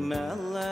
mala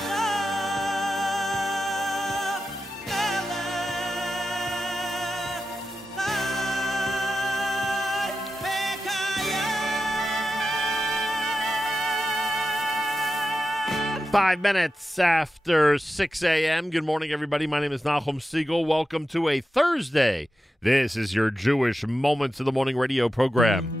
Five minutes after 6 a.m. Good morning, everybody. My name is Nahum Siegel. Welcome to a Thursday. This is your Jewish Moments of the Morning radio program.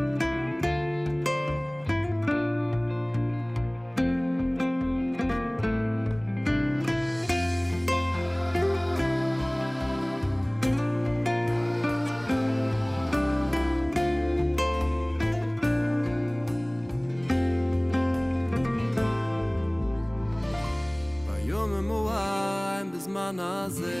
הזה.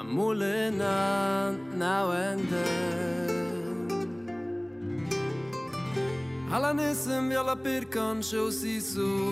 אמול אינן, נאו אין דן על הניסם ועל הפרקן שעושי סו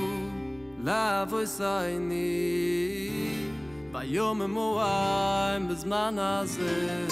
לאבוי סייני. ביום המוהיים בזמן הזה.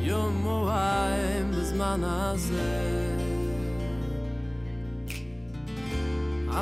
יום מוהיים בזמן הזה.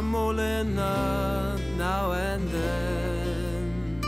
I'm rolling up now and then.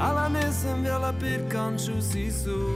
Alla nisam vjela pirkan ću sisu.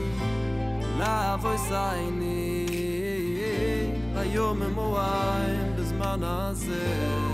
Na voj sajni la jo me moajm bez manazer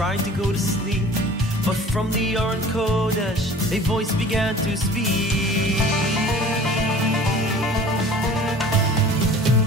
tried to go to sleep. But from the Aron Kodesh, a voice began to speak.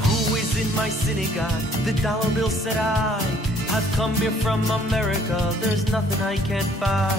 Who is in my synagogue? The dollar bill said I. I've come here from America, there's nothing I can't buy.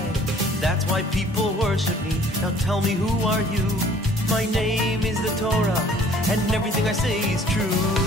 That's why people worship me. Now tell me, who are you? My name is the Torah, and everything I say is true.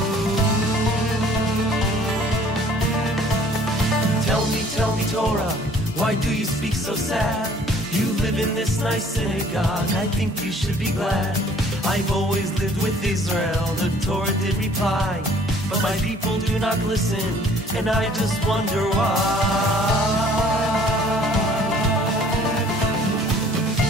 Tell me, Torah, why do you speak so sad? You live in this nice synagogue, I think you should be glad. I've always lived with Israel, the Torah did reply. But my people do not listen, and I just wonder why.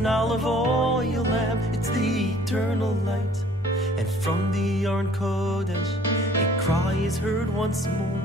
An olive oil lamp. It's the eternal light. And from the Aron Kodesh, a cry is heard once more.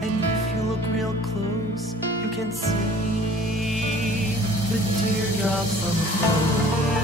And if you look real close, you can see the teardrops on the floor.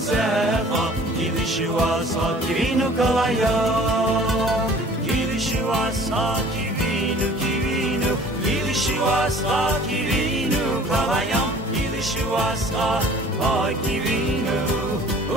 Secha ki Yeshua zot vinu kol hayom Ki Yeshua zot kivinu kivinu Ki Yeshua zot kivinu kol hayom Ki Yeshua zot ay kivinu.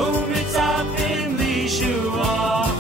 Umitzapim Yeshua.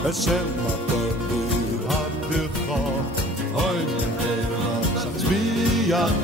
Hashem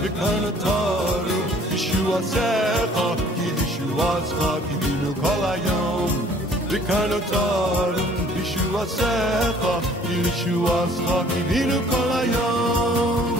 Amerikanı taru Yeshua secha Ki Yeshua zcha Ki binu kol hayom Amerikanı taru Yeshua secha Ki Yeshua zcha Ki binu kol hayom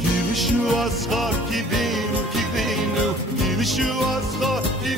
Ki Yeshua zcha Ki binu Ki binu Ki Yeshua zcha Ki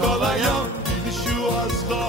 kol hayom Yeshua zcha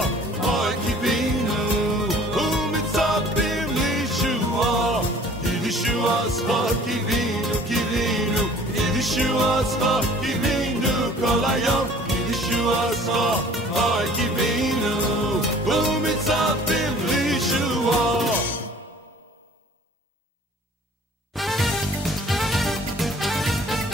Ki binu Umitzapim Yeshua Yeshua zcha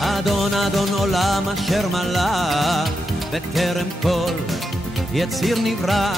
אדון אדון עולם אשר מלך בטרם כל יציר נברא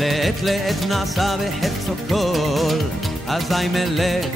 לעת לעת נעשה בחפצו כל אזי מלך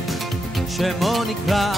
שמו נקרא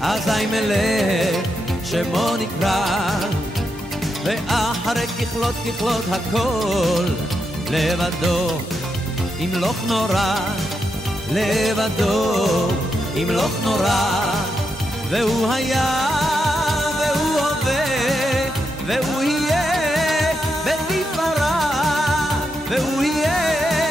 אזי מלך שמו נקרא. ואחרי ככלות ככלות הכל לבדו ימלוך נורא לבדו ימלוך נורא. והוא היה והוא הווה והוא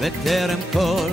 בטרם כל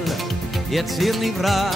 יציר נברא.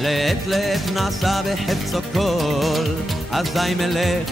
לעת לעת נעשה בחפצו כל. אזי מלך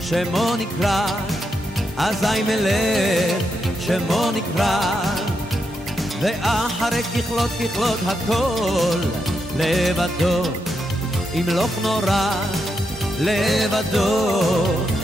שמו נקרא אזי מלך שמו נקרא. ואחרי ככלות ככלות הכל לבדו ימלוך נורא. לבדו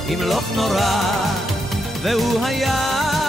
ימלוך נורא. והוא היה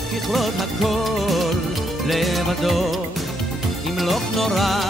ככלות ככלות הכל לבדו. ימלוך נורא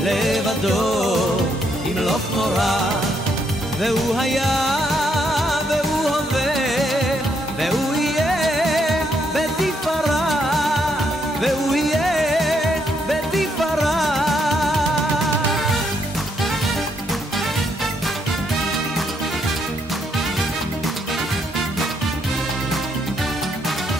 לבדו. ימלוך נורא והוא היה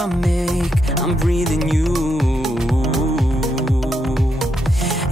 I make, I'm breathing you.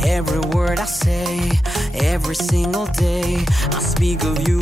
Every word I say, every single day, I speak of you.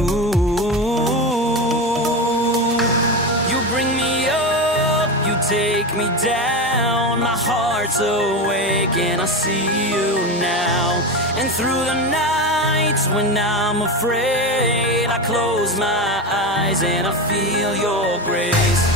You bring me up, you take me down. My heart's awake, and I see you now. And through the nights when I'm afraid, I close my eyes and I feel your grace.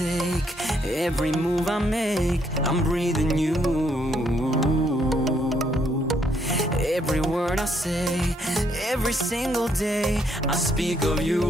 take Every move I make I'm breathing you. Every word I say Every single day I speak of you.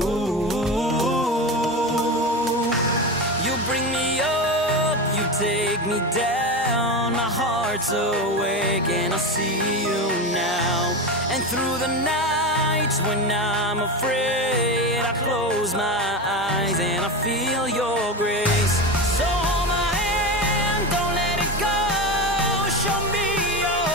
You bring me up You take me down. My heart's awake And I see you now. And through the nights When I'm afraid I close my eyes and I feel your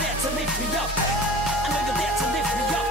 there to lift me up. I know you're there to lift me up.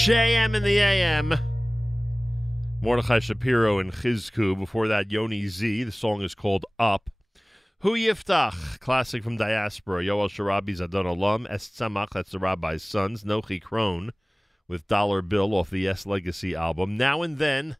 JM in the AM. Mordechai Shapiro and Chizku. Before that, Yoni Z. The song is called Up. Hu Yiftach, classic from Diaspora. Yoel Sharabi's Adon Olam. Es Tzamach, that's the rabbi's sons. Nochi Krohn with Dollar Bill off the Yes Legacy album. Now and then,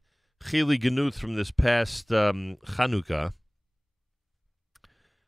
Chili Ganuth from this past um, Chanukah.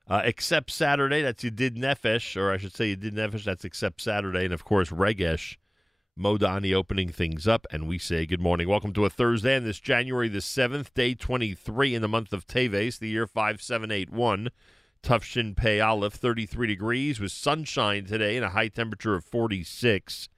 Uh, except Saturday, that's you did Nefesh, or I should say you did Nefesh, that's except Saturday. And of course, Regesh. Modani opening things up, and we say good morning. Welcome to a Thursday, and this January the 7th, day 23 in the month of Teves, the year 5781. Tufshin Pei Aleph, 33 degrees with sunshine today and a high temperature of 46.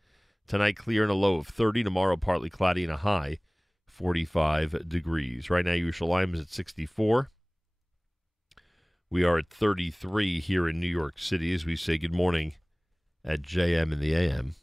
Tonight, clear and a low of 30. Tomorrow, partly cloudy and a high 45 degrees. Right now, Yerushalayim is at 64. We are at 33 here in New York City as we say good morning at JM in the AM.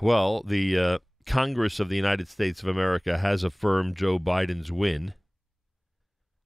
Well, the uh, Congress of the United States of America has affirmed Joe Biden's win.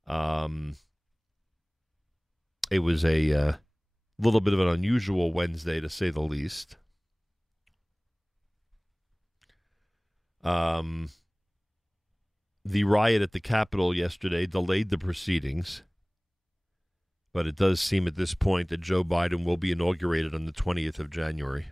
Um, it was a uh, little bit of an unusual Wednesday, to say the least. Um, the riot at the Capitol yesterday delayed the proceedings, but it does seem at this point that Joe Biden will be inaugurated on the 20th of January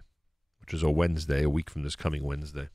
which is a Wednesday, a week from this coming Wednesday.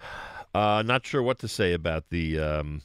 Uh, not sure what to say about the um,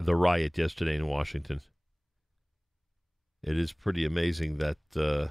the riot yesterday in Washington. It is pretty amazing that uh,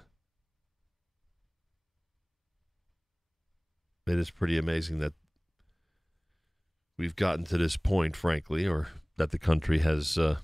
it is pretty amazing that we've gotten to this point, frankly, or that the country has uh,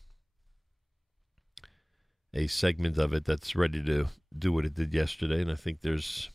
a segment of it that's ready to do what it did yesterday, and I think there's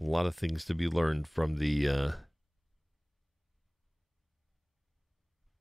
a lot of things to be learned from the uh,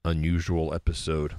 unusual episode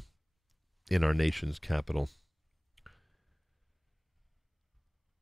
in our nation's capital.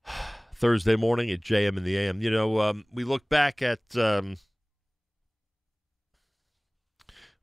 Thursday morning at JM in the AM. You know, um, we look back at. Um,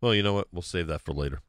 well, you know what? We'll save that for later.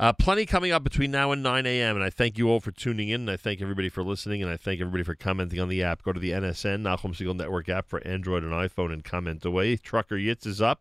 Uh, plenty coming up between now and 9 a.m. And I thank you all for tuning in. And I thank everybody for listening. And I thank everybody for commenting on the app. Go to the NSN, Nachum Segal Network app for Android and iPhone and comment away. Trucker Yitz is up.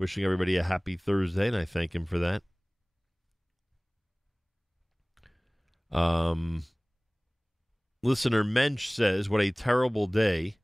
Wishing everybody a happy Thursday. And I thank him for that. Um, listener Mensch says, What a terrible day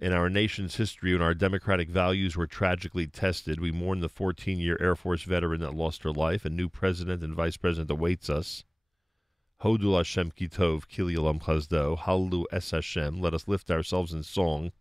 in our nation's history when our democratic values were tragically tested. We mourn the 14 year Air Force veteran that lost her life. A new president and vice president awaits us. Hodul Hashem Kitov, Kili Olam Chazdo, Hallelu Es Hashem. Let us lift ourselves in song,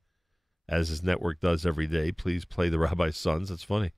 as his network does every day. Please play the Rabbi's Sons. That's funny.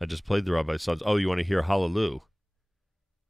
I just played the Rabbi's Sons. Oh, you want to hear Hallelu?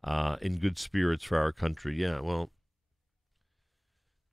Uh, in good spirits for our country. Yeah, well,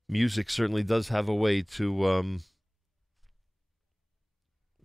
music certainly does have a way to um,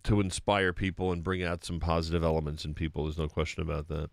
to inspire people and bring out some positive elements in people. There's no question about that.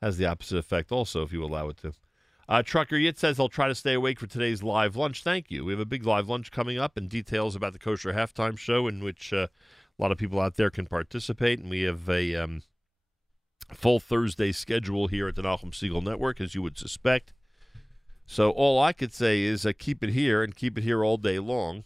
Has the opposite effect also if you allow it to. Uh, Trucker Yit says I'll try to stay awake for today's live lunch. Thank you. We have a big live lunch coming up and details about the kosher halftime show in which uh, a lot of people out there can participate. And we have a um, full Thursday schedule here at the Nachum Segal Network, as you would suspect. So all I could say is uh, keep it here and keep it here all day long.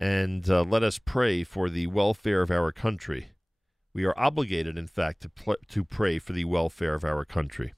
And uh, let us pray for the welfare of our country. We are obligated, in fact, to, pl- to pray for the welfare of our country.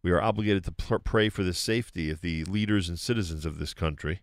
We are obligated to pr- pray for the safety of the leaders and citizens of this country.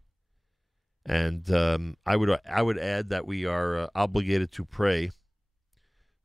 And um, I would I would add that we are uh, obligated to pray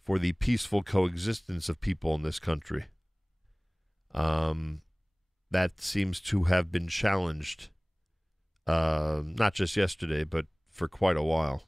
for the peaceful coexistence of people in this country. Um, that seems to have been challenged, uh, not just yesterday, but for quite a while.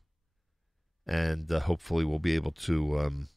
And uh, hopefully, we'll be able to um,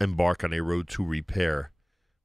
embark on a road to repair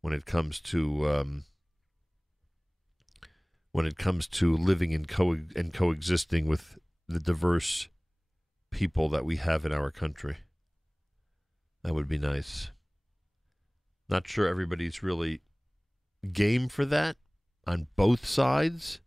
when it comes to um, when it comes to living and co and coexisting with the diverse people that we have in our country. That would be nice. Not sure everybody's really game for that on both sides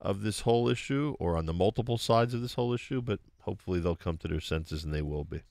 of this whole issue or on the multiple sides of this whole issue, but hopefully they'll come to their senses and they will be.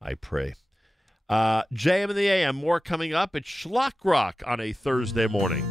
I pray. Uh, JM and the AM, more coming up. It's Shlock Rock on a Thursday morning.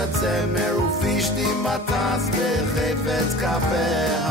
תשת צמר ופישתי מטס בחפץ כפיה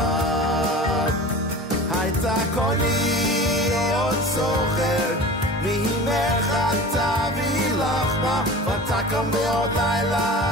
הייתה קוני עוד סוחר מימך תביא לחמה ותקם בעוד לילה.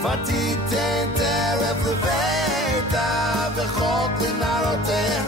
ותיתן טרף לביתה וחוק לנערותיה.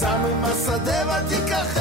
שמים השדה ותיקחהו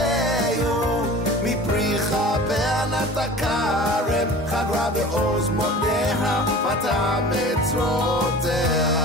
חגרה בעוז מוניה וטעם אצרותיה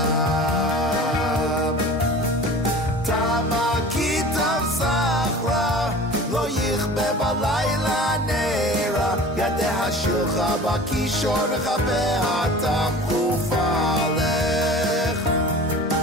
תמה כי תבזכרה, לא יכבה בלילה נרה, ידיה שלך בקישור וכפיה תמכו פלך.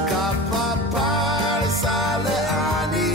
כפה פרסה לעני,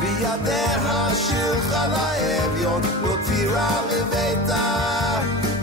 וידיה שלך לאביון, לא תירא לביתה,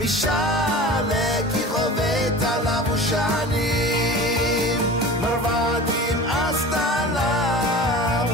משעלה כי חובט עליו הוא שנים מרבדים עשת עליו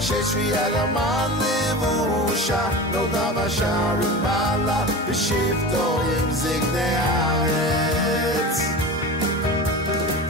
ששויה גמן נבושה נודע בשער ובעלה בשבתו עם זקני הארץ.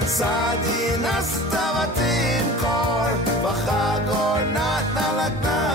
סעדין עשת בתים קור וחגור נתנה לתנאי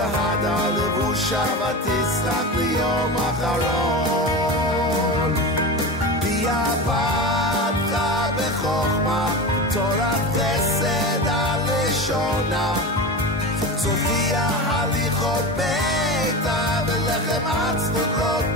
עוז הדה לבושה ותצחק ליום אחרון. ביה פתחה בחוכמה, תורת חסד הלשונה. צופיה הליכות ביתה, ולחם עצמות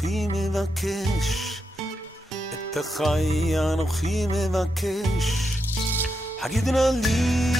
אנוכי מבקש, את החי אנוכי מבקש, הגיד נא לי,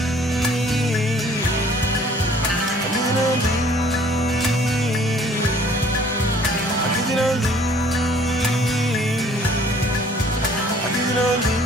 הגיד נא לי, הגיד נא לי, הגיד נא לי.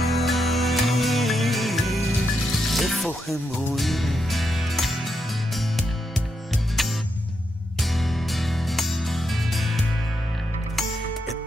איפה הם רואים?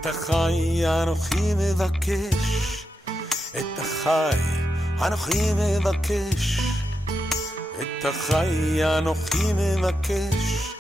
החי אנוכי מבקש, את החי אנוכי מבקש, את החי אנוכי מבקש,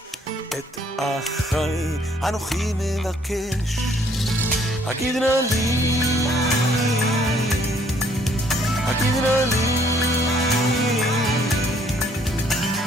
את החי אנוכי מבקש. הגיד נא לי, הגיד נא לי,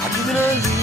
הגיד נא לי,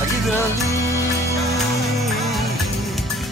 הגיד נא לי.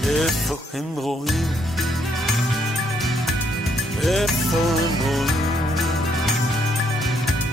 איפה הם רואים? איפה הם רואים?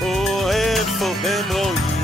או איפה הם רואים?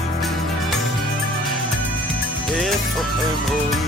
איפה הם רואים?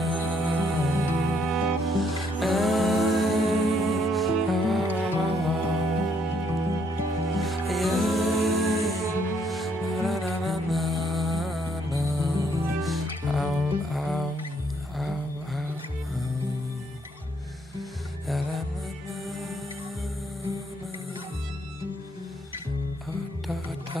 da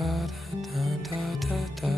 da da da da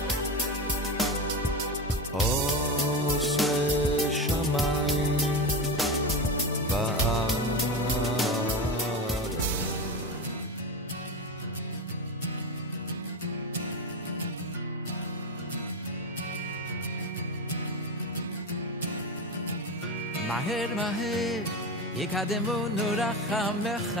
יקדמונו רחמך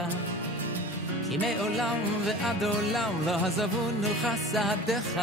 כי מעולם ועד עולם לא עזבונו חסדיך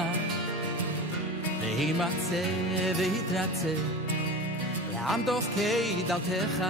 וימצא ויתרצה לעם דופקי דלתך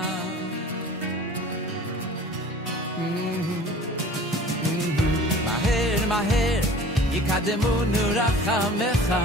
מהר מהר יקדמונו רחמך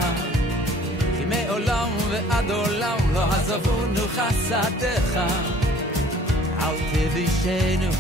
כי מעולם ועד עולם לא עזבונו חסדיך אל תבישנו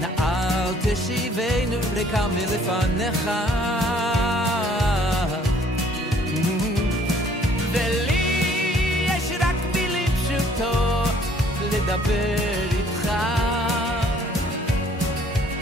נא אל תשיבנו ריקה מלפניך ולי יש רק מילים פשוטות לדבר איתך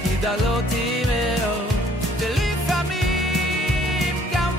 כי דלותי מאוד ולפעמים גם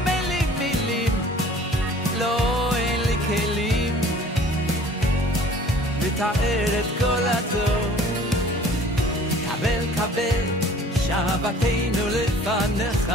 קבל קבל שבתנו לפניך.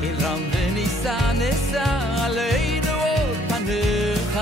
כי רם ונישא נשא עלינו עוד פניך.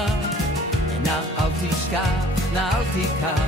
נא אל תשכח, נא אל תיקח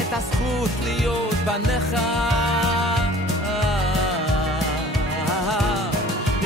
את הזכות להיות בניך.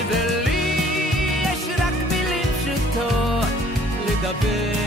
ולי יש רק מילים פשוטות לדבר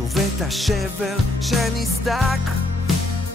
שוב את השבר שנסדק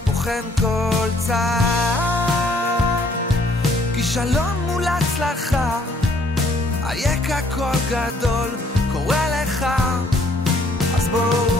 בוחן כל צער כישלון מול הצלחה אייכה קול גדול קורא לך. אז בואו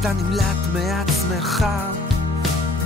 אתה נמלט מעצמך.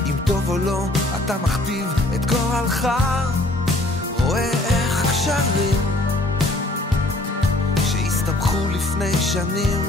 אם טוב או לא אתה מכתיב את גורלך. רואה איך קשרים שהסתבכו לפני שנים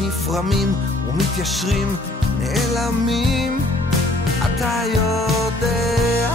נפרמים ומתיישרים נעלמים. אתה יודע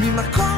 ממקום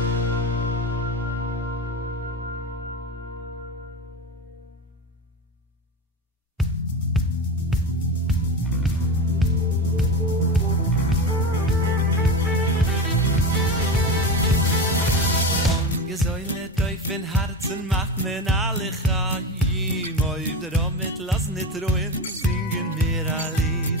lass nicht ruhen, singen wir ein Lied.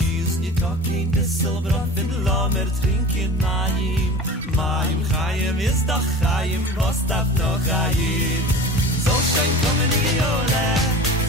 Use nicht talking, bissel Brot, in Lommer trinken Maim Maim Chaim ist doch Chaim, was darf noch Chaim So schön kommen die Jole,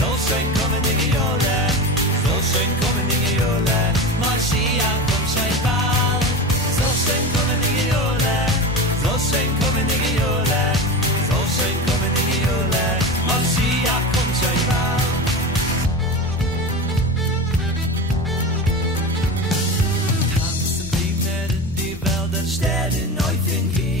so schön kommen die Jole So schön kommen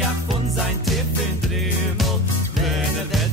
Mashiach von sein Tipp in Drimmel, wenn er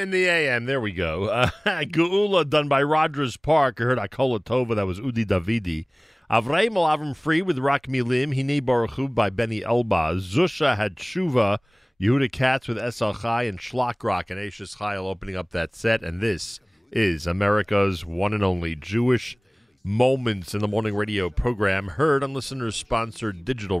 In the AM. There we go. Uh, done by Rogers Park. I heard Akola Tova. That was Udi Davidi. Avreim al Avraham Fried with Rak Milim. Hine Baruch Hu by Benny Elba. Zusha had Shuva. Yehuda Katz with SL Chai and Shlock Rock and Ashes Chayil opening up that set. And this is America's one and only Jewish Moments in the Morning Radio program, heard on listeners sponsored digital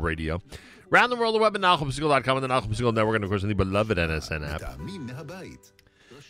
radio. Round the world, the web at NachumSegal.com and the Nachum Segal Network, and of course, the beloved NSN app.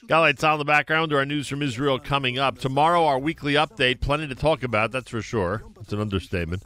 Tzal in the background to our news from Israel coming up. Tomorrow, our weekly update. Plenty to talk about, that's for sure. It's an understatement.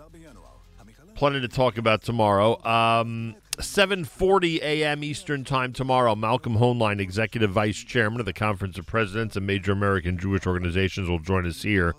Plenty to talk about tomorrow. Um, 7.40 a.m. Eastern Time tomorrow, Malcolm Hoenlein, Executive Vice Chairman of the Conference of Presidents and Major American Jewish Organizations, will join us here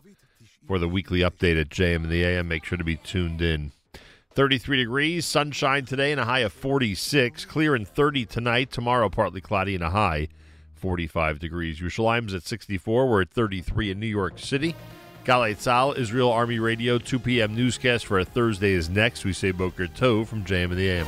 for the weekly update at JM and the AM. Make sure to be tuned in. 33 degrees, sunshine today, and a high of 46. Clear and 30 tonight. Tomorrow, partly cloudy and a high 45 degrees. Yerushalayim's at 64. We're at 33 in New York City. Galay Tzal, Israel Army Radio, 2 p.m. newscast for a Thursday is next. We say Boker Tov from JM and the AM.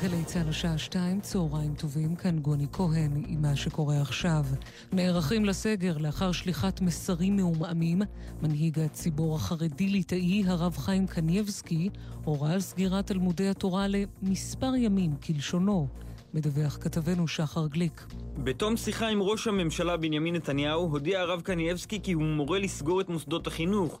גלי צה"ל השעה שתיים, צהריים טובים, כאן גוני כהן עם מה שקורה עכשיו. נערכים לסגר לאחר שליחת מסרים מעומעמים. מנהיג הציבור החרדי-ליטאי, הרב חיים קנייבסקי, הורה על סגירת תלמודי התורה למספר ימים, כלשונו. מדווח כתבנו שחר גליק. בתום שיחה עם ראש הממשלה בנימין נתניהו, הודיע הרב קנייבסקי כי הוא מורה לסגור את מוסדות החינוך.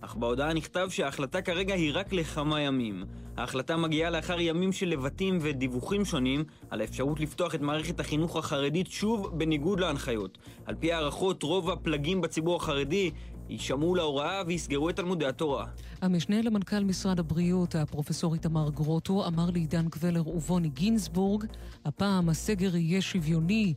אך בהודעה נכתב שההחלטה כרגע היא רק לכמה ימים. ההחלטה מגיעה לאחר ימים של לבטים ודיווחים שונים על האפשרות לפתוח את מערכת החינוך החרדית שוב בניגוד להנחיות. על פי הערכות, רוב הפלגים בציבור החרדי יישמעו להוראה ויסגרו את תלמודי התורה. המשנה למנכ"ל משרד הבריאות, הפרופסור איתמר גרוטו, אמר לעידן קבלר ובוני גינזבורג, הפעם הסגר יהיה שוויוני,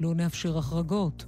לא נאפשר החרגות.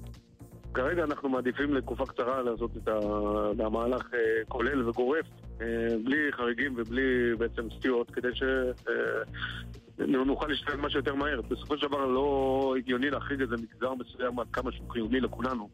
כרגע אנחנו מעדיפים לתקופה קצרה לעשות את המהלך אה, כולל וגורף, אה, בלי חריגים ובלי בעצם סטיות, כדי שנוכל להשתלב מה שיותר מהר. בסופו של דבר לא הגיוני להחריג איזה מגזר מסוים עד כמה שהוא חיוני לכולנו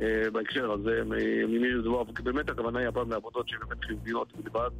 אה, בהקשר הזה, ממי זו, באמת הכוונה היא הפעם לעבודות שהן באמת חיוניות בלבד,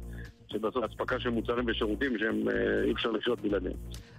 שבסוף אספקה של מוצרים ושירותים שהם אה, אי אפשר לחיות בלעדיהם.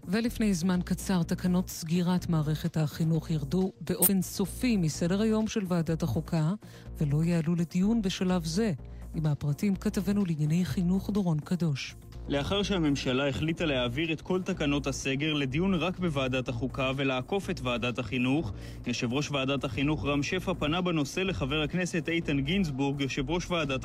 ולפני זמן קצר תקנות סגירת מערכת החינוך ירדו באופן סופי מסדר היום של ועדת החוקה, ולא יעלו לדיון בשלב זה. עם הפרטים כתבנו לענייני חינוך דורון קדוש. לאחר שהממשלה החליטה להעביר את כל תקנות הסגר לדיון רק בוועדת החוקה ולעקוף את ועדת החינוך, יושב ראש ועדת החינוך רם שפע פנה בנושא לחבר הכנסת איתן גינזבורג, יושב ראש ועדת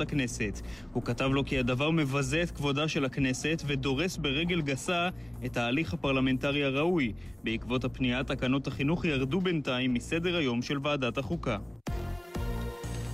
הכנסת. הוא כתב לו כי הדבר מבזה את כבודה של הכנסת ודורס ברגל גסה את ההליך הפרלמנטרי הראוי. בעקבות הפנייה, תקנות החינוך ירדו בינתיים מסדר היום של ועדת החוקה.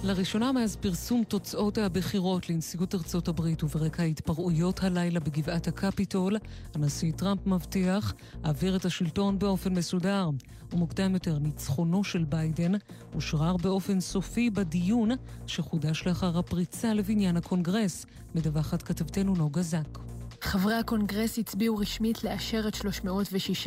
לראשונה מאז פרסום תוצאות הבחירות לנשיאות ארצות הברית וברקע ההתפרעויות הלילה בגבעת הקפיטול, הנשיא טראמפ מבטיח להעביר את השלטון באופן מסודר. ומוקדם יותר, ניצחונו של ביידן אושרר באופן סופי בדיון שחודש לאחר הפריצה לבניין הקונגרס, מדווחת כתבתנו נוגה זק. חברי הקונגרס הצביעו רשמית לאשר את 306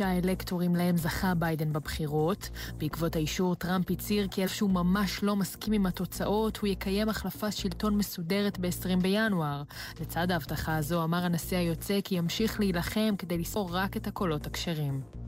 האלקטורים להם זכה ביידן בבחירות. בעקבות האישור, טראמפ הצהיר כי אף שהוא ממש לא מסכים עם התוצאות, הוא יקיים החלפת שלטון מסודרת ב-20 בינואר. לצד ההבטחה הזו אמר הנשיא היוצא כי ימשיך להילחם כדי לספור רק את הקולות הכשרים.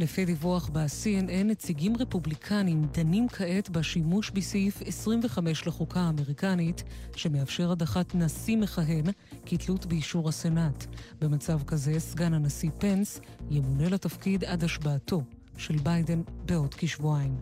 לפי דיווח ב-CNN, נציגים רפובליקנים דנים כעת בשימוש בסעיף 25 לחוקה האמריקנית, שמאפשר הדחת נשיא מכהן כתלות באישור הסנאט. במצב כזה, סגן הנשיא פנס ימונה לתפקיד עד השבעתו של ביידן בעוד כשבועיים.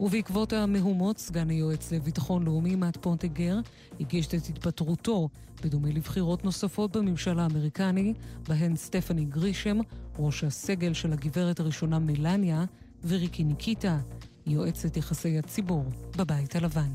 ובעקבות המהומות, סגן היועץ לביטחון לאומי מאט פונטגר הגיש את התפטרותו, בדומה לבחירות נוספות בממשל האמריקני, בהן סטפני גרישם, ראש הסגל של הגברת הראשונה מלניה, וריקי ניקיטה, יועצת יחסי הציבור בבית הלבן.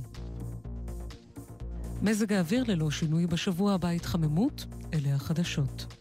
מזג האוויר ללא שינוי בשבוע הבא התחממות, אלה החדשות.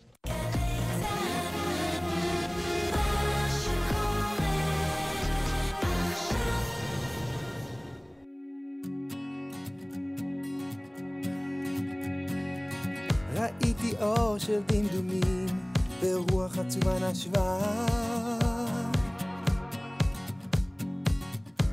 ראיתי אור של דמדומים ברוח עצובה נשבה.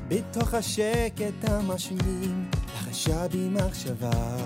בתוך השקט המשמים לחשה בי מחשבה.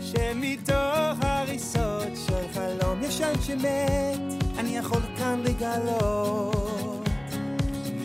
שמתוך הריסות של חלום ישן שמת אני יכול כאן לגלות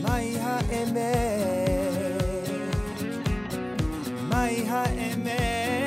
מהי האמת. מהי האמת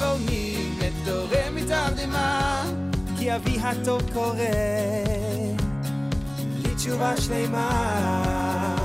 לפעמים נתעורר מתרדמה, כי אבי הטוב קורא לי תשובה שלמה.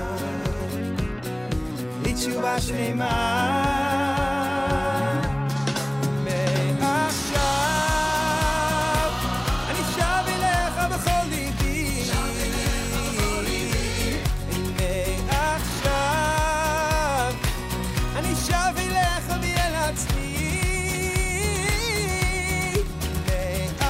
לי תשובה שלמה.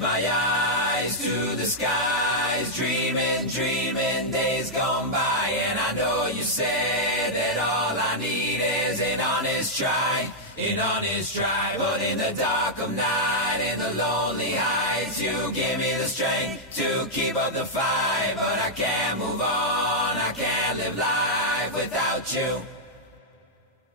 My eyes to the skies, dreaming, dreaming days gone by. And I know you said that all I need is an honest try, an honest try. But in the dark of night, in the lonely heights, you give me the strength to keep up the fight. But I can't move on, I can't live life without you.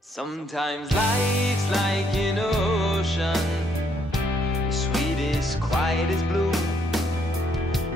Sometimes life's like an ocean, quiet as blue.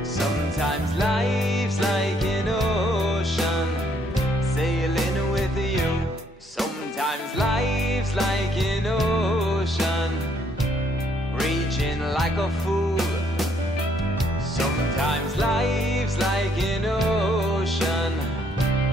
Sometimes life's like an ocean, sailing with you. Sometimes life's like an ocean, raging like a fool. Sometimes life's like an ocean,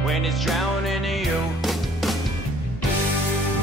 when it's drowning you.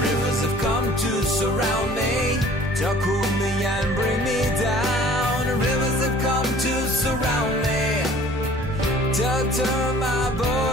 Rivers have come to surround me, to cool me and bring me down. Turn my boat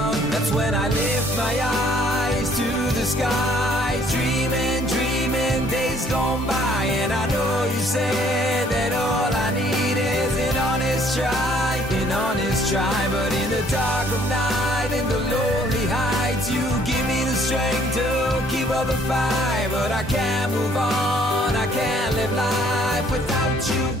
keep up the fight. But I can't move on, I can't live life without you,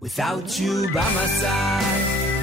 without you by my side.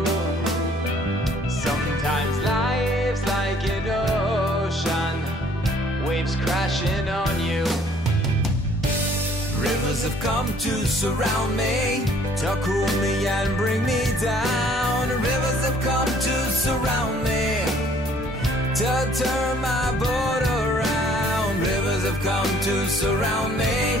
Surround me,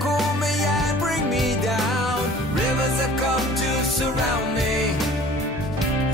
cool me and bring me down. Rivers have come to surround me,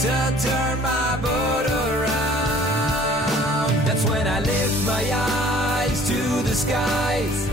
to turn my boat around. That's when I lift my eyes to the skies.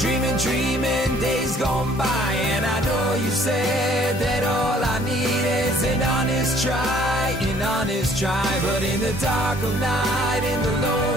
Dreaming, dreaming days gone by, and I know you said that all I need is an honest try, an honest try. But in the dark of night, in the heights,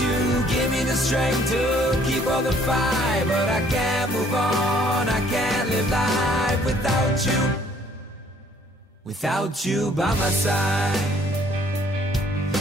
you give me the strength to keep up the fight. But I can't move on, I can't live life without you, without you by my side.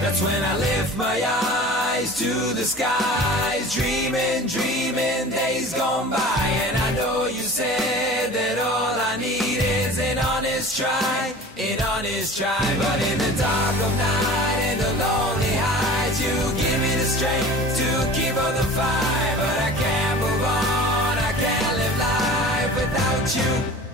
That's when I lift my eyes to the skies, dreaming, dreaming days gone by. And I know you said that all I need is an honest try, an honest try. But in the dark of night, and the lonely heights, you give me the strength to keep on the fight. But I can't move on, I can't live life without you.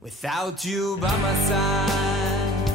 Without you by my side.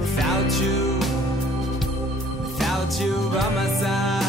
Without you. Without you by my side.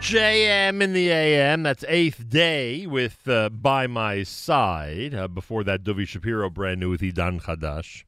JM in the AM. That's eighth day with uh, By My Side. Uh, before that, Dovi Shapiro, brand new with Idan Chadash.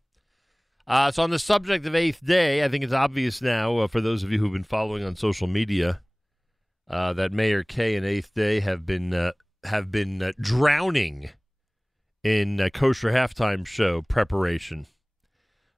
Uh, so, on the subject of eighth day, I think it's obvious now uh, for those of you who've been following on social media uh, that Meir Kay and Eighth Day have been uh, have been uh, drowning in uh, kosher halftime show preparation.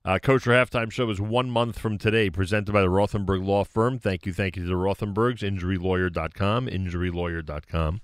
Uh, Kosher Halftime Show is one month from today, presented by the Rothenberg Law Firm. Thank you, thank you to the Rothenbergs, injurylawyer.com, injurylawyer.com.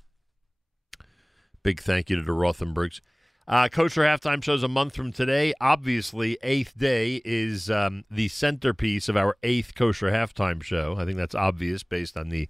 Big thank you to the Rothenbergs. Uh, Kosher Halftime Show is a month from today. Obviously, eighth day is um, the centerpiece of our eighth Kosher Halftime Show. I think that's obvious based on the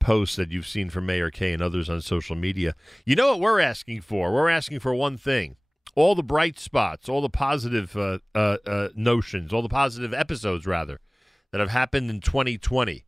posts that you've seen from Meir Kay and others on social media. You know what we're asking for? We're asking for one thing all the bright spots, all the positive uh, uh, uh, notions, all the positive episodes, rather, that have happened in 2020.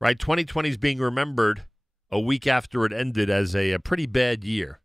Right? 2020 is being remembered a week after it ended as a, a pretty bad year.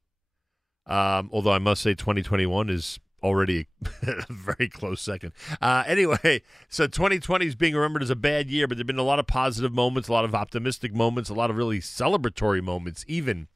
Um, although I must say 2021 is already a very close second. Uh, anyway, so 2020 is being remembered as a bad year, but there have been a lot of positive moments, a lot of optimistic moments, a lot of really celebratory moments, even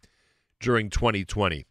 during 2020.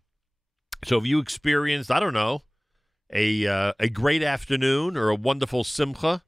So have you experienced, I don't know, a uh, a great afternoon or a wonderful simcha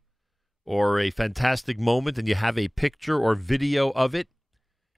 or a fantastic moment and you have a picture or video of it,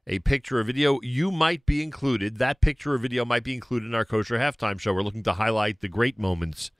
a picture or video, you might be included. That picture or video might be included in our kosher halftime show. We're looking to highlight the great moments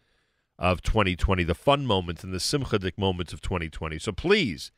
of 2020, the fun moments and the simchadik moments of 2020. So please,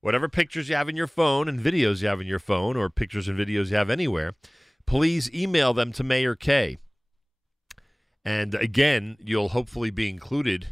whatever pictures you have in your phone and videos you have in your phone or pictures and videos you have anywhere, please email them to Meir Kay. And again, you'll hopefully be included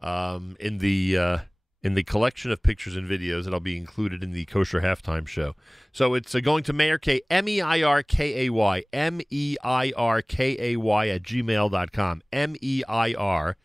um, in the uh, in the collection of pictures and videos that'll be included in the kosher halftime show. So it's uh, going to Meir Kay M E I R K A Y M E I R K A Y at gmail.com. M E I R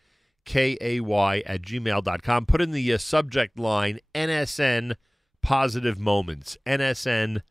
K A Y at gmail.com. Put in the uh, subject line NSN positive moments. NSN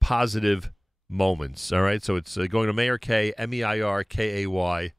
positive moments. All right. So it's uh, going to Meir Kay, M E I R K A Y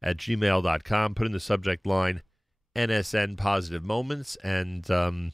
at gmail.com. Put in the subject line NSN positive moments and um,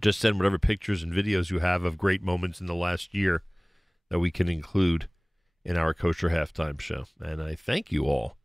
just send whatever pictures and videos you have of great moments in the last year that we can include in our kosher halftime show. And I thank you all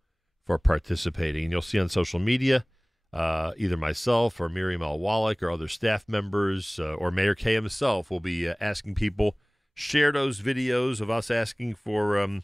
for participating. And you'll see on social media. Uh, either myself or Miriam Al Wallach or other staff members uh, or Meir Kay himself will be uh, asking people share those videos of us asking for um,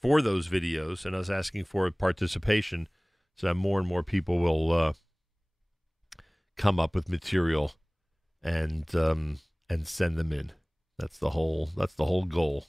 for those videos and us asking for participation, so that more and more people will uh, come up with material and um, and send them in. That's the whole. That's the whole goal.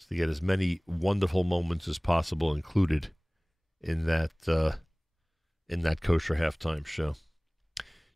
Is to get as many wonderful moments as possible included in that uh, in that kosher halftime show.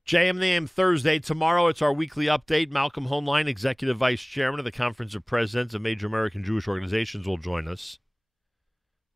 JM the AM Thursday. Tomorrow it's our weekly update. Malcolm Hoenlein, Executive Vice Chairman of the Conference of Presidents of Major American Jewish Organizations, will join us.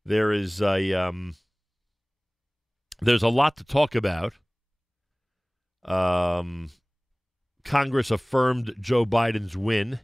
There is a um, there's a lot to talk about. Um, Congress affirmed Joe Biden's win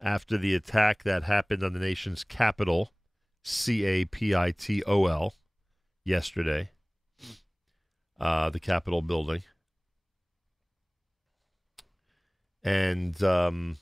after the attack that happened on the nation's capital, C A P I T O L, yesterday. Uh, the Capitol building. And um,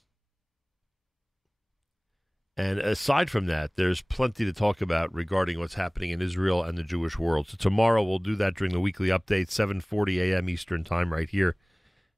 and aside from that, there's plenty to talk about regarding what's happening in Israel and the Jewish world. So tomorrow we'll do that during the weekly update, 7:40 a.m. Eastern Time, right here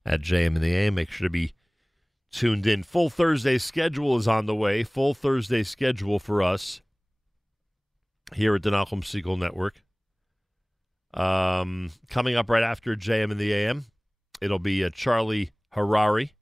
at JM in the AM. Make sure to be tuned in. Full Thursday schedule is on the way. Full Thursday schedule for us here at the Nachum Segal Network. Um, coming up right after JM in the AM, it'll be uh, Charlie Harari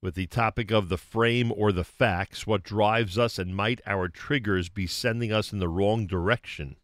with the topic of the frame or the facts. What drives us and might our triggers be sending us in the wrong direction?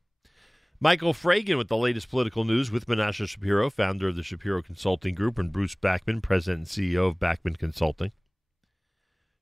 Michael Fragin with the latest political news with Menashe Shapiro, founder of the Shapiro Consulting Group, and Bruce Backman, president and CEO of Backman Consulting.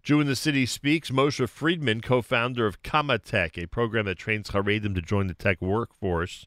Jew in the City Speaks, Moshe Friedman, co-founder of Kamatech, a program that trains Haredim to join the tech workforce.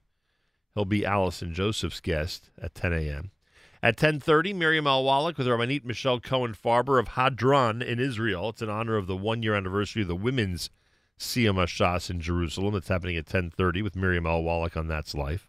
He'll be Allison Joseph's guest at 10 a.m. At 10.30, Miriam Al-Wallach with Rabbanit Michelle Cohen-Farber of Hadran in Israel. It's in honor of the one-year anniversary of the women's Siyum Shas in Jerusalem. It's happening at 10.30 with Miriam Al-Wallach on That's Life.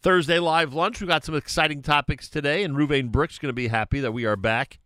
Thursday live lunch. We've got some exciting topics today, and Ruvain Brick's going to be happy that we are back.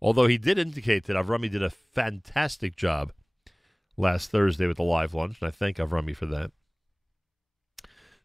Although he did indicate that Avrami did a fantastic job last Thursday with the live lunch, and I thank Avrami for that.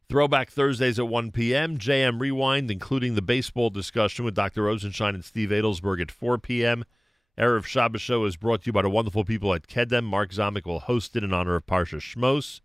Throwback Thursdays at 1 p.m. JM Rewind, including the baseball discussion with Dr. Rosenshine and Steve Adelsberg at 4 p.m. Erev Shabbos Show is brought to you by the wonderful people at Kedem. Mark Zamek will host it in honor of Parsha Shmos.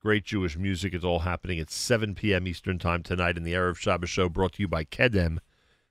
Great Jewish music is all happening at 7 p.m. Eastern Time tonight, and the Erev Shabbos Show brought to you by Kedem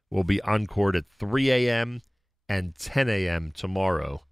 will be encored at 3 a.m. and 10 a.m. tomorrow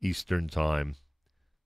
Eastern Time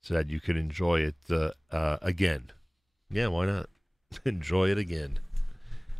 so that you can enjoy it uh, uh, again. Yeah, why not? enjoy it again.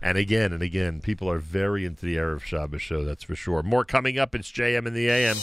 And again and again. People are very into the Erev Shabbos show, that's for sure. More coming up. It's JM in the AM.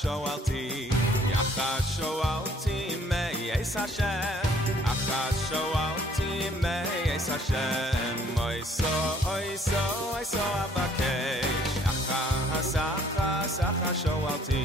shaw outy yach shaw outy may isa sheh ach shaw outy may isa sheh moy saw oy saw oy saw av a cage ach ach ach shaw outy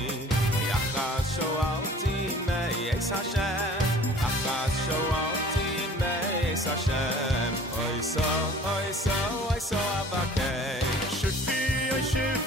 yach shaw outy may isa sheh ach shaw outy may isa sheh oy saw oy saw oy saw av a cage should be a shift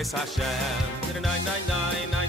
praise Hashem. Nine, nine, nine, nine.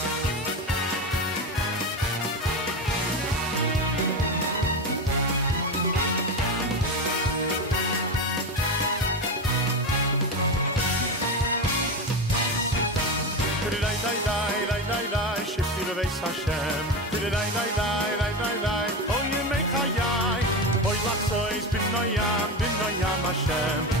Hashem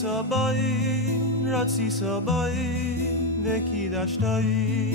sabay, ratzi sabay, veki dashtayim.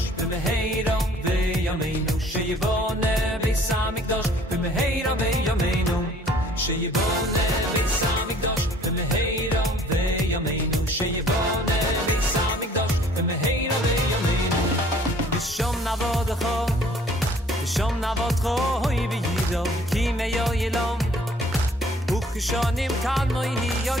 Shonim kalmoy hi yoy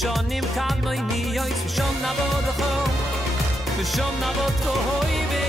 schon im kann mei nie ich schon na bod ho schon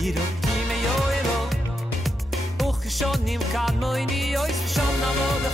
hier und die mir joi Och schon nimm kan moi ni schon na mo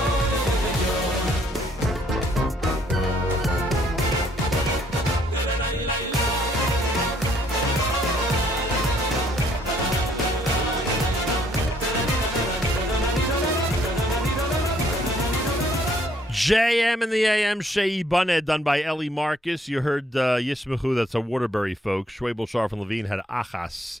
JM in the AM, Shei Bunhead, done by Ellie Marcus. You heard uh, Yismachu, that's a Waterbury folk. Schwabel, Sharf, and Levine had Achas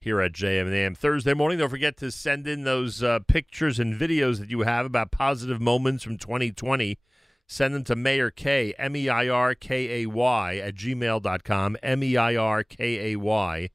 here at JM the AM. Thursday morning, don't forget to send in those uh, pictures and videos that you have about positive moments from 2020. Send them to Meir Kay, M E I R K A Y, at gmail.com, M E I R K A Y,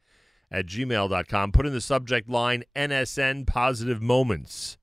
at gmail.com. Put in the subject line NSN Positive Moments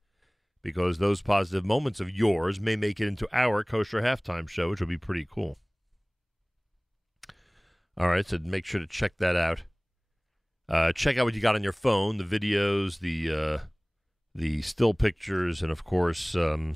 because those positive moments of yours may make it into our kosher halftime show, which will be pretty cool. All right, so make sure to check that out. Uh, check out what you got on your phone, the videos, the uh, the still pictures, and of course, um,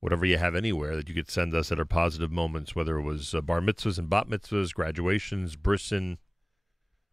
whatever you have anywhere that you could send us that are positive moments, whether it was uh, bar mitzvahs and bat mitzvahs, graduations, brisson,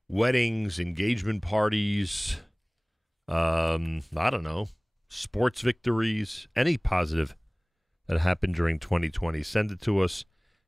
weddings, engagement parties. Um, I don't know, sports victories, any positive that happened during 2020. Send it to us,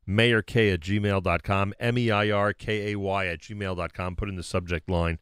mayork at gmail.com, M E I R K A Y at gmail.com. Put in the subject line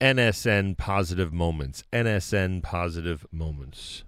NSN positive moments. NSN positive moments.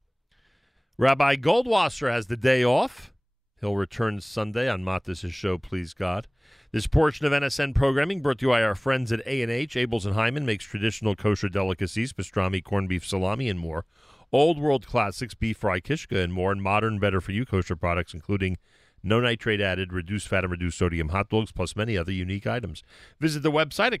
Rabbi Goldwasser has the day off. He'll return Sunday on Matis' show, please God. This portion of NSN programming brought to you by our friends at A&H. Abels and Hyman makes traditional kosher delicacies, pastrami, corned beef, salami, and more. Old world classics, beef fry, kishka, and more, and modern, better-for-you kosher products, including no nitrate added, reduced fat, and reduced sodium hot dogs, plus many other unique items. Visit the website at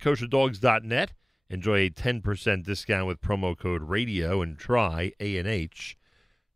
kosherdogs.net. Enjoy a 10% discount with promo code RADIO and try A&H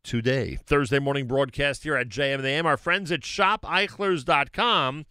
today. Thursday morning broadcast here at JM and AM. Our friends at shopeichlers.com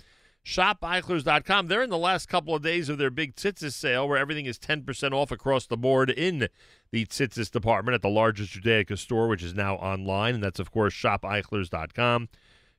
shopeichlers.com. They're in the last couple of days of their big Tzitzis sale where everything is 10% off across the board in the Tzitzis department at the largest Judaica store, which is now online. And that's, of course, shopeichlers.com.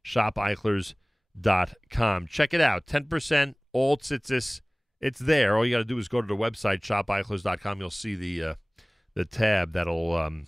Shopeichlers.com. Check it out. 10% all Tzitzis. It's there. All you got to do is go to the website, shopeichlers.com. You'll see the, uh, the tab that'll um,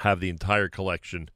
have the entire collection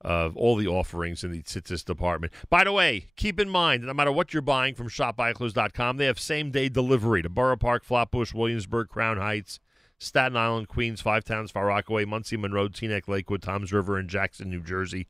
of all the offerings in the Tzitzis department. By the way, keep in mind, that no matter what you're buying from ShopEichlers.com, they have same-day delivery to Borough Park, Flatbush, Williamsburg, Crown Heights, Staten Island, Queens, Five Towns, Far Rockaway, Monsey, Monroe, Teaneck, Lakewood, Toms River, and Jackson, New Jersey.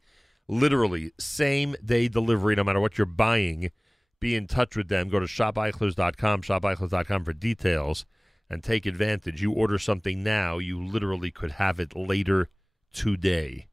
Literally, same-day delivery no matter what you're buying. Be in touch with them. Go to ShopEichlers.com, ShopEichlers.com for details, and take advantage. You order something now, you literally could have it later today.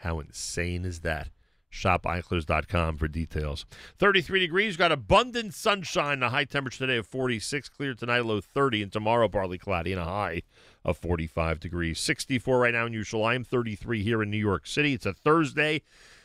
How insane is that? ShopEichlers.com for details. 33 degrees, got abundant sunshine, a high temperature today of 46, clear tonight, low 30, and tomorrow partly cloudy and a high of 45 degrees. 64 right now in Usual. I'm 33 here in New York City. It's a Thursday.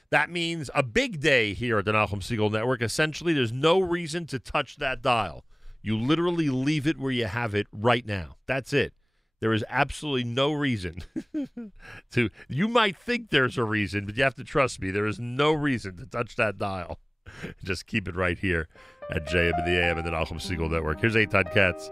That means a big day here at the Nachum Segal Network. Essentially, there's no reason to touch that dial. You literally leave it where you have it right now. That's it. There is absolutely no reason to. You might think there's a reason, but you have to trust me. There is no reason to touch that dial. Just keep it right here at JM and the AM and the Nachum Segal Network. Here's Eitan Katz.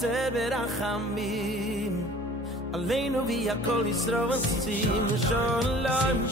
בחסד ורחמים. עלינו והכל ישרוד שים שלום.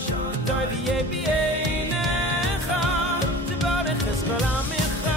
טוב יהיה בעיניך. תברך את כל עמך.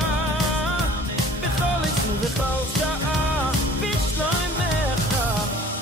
בכל עת ובכל שעה. בשלומך.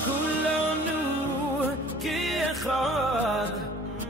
כולנו כאחד.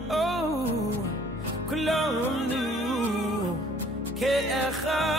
Oh, כולנו כאחד,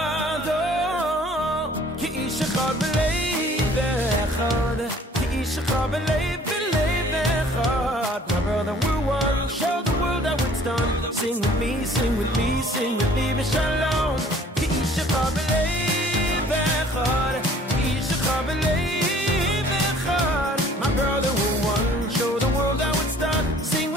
Sing with me, sing with me, sing with me בשלום. כאיש אחד בלב אחד, כאיש אחד בלב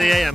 the AM.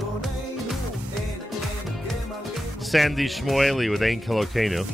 Sandy Shmueli with Ein Keloheinu.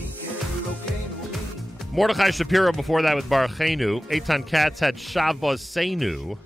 Mordechai Shapiro before that with Barchenu. Eitan Katz had Shavos Senu.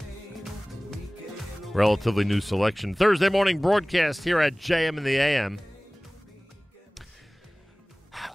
Relatively new selection. Thursday morning broadcast here at JM in the AM.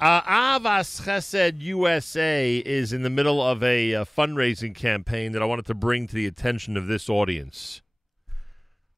Uh, Ahavas Chesed USA is in the middle of a uh, fundraising campaign that I wanted to bring to the attention of this audience.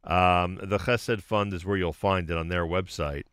Um, the Chesed Fund is where you'll find it on their website.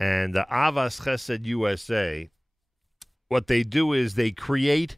And the Ahavas Chesed USA, what they do is they create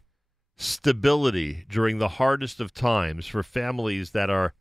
stability during the hardest of times for families that are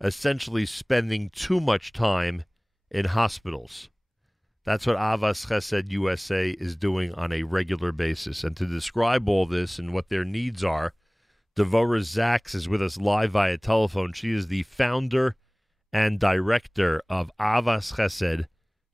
essentially spending too much time in hospitals. That's what Ahavas Chesed USA is doing on a regular basis. And to describe all this and what their needs are, Devora Zaks is with us live via telephone. She is the founder and director of Ahavas Chesed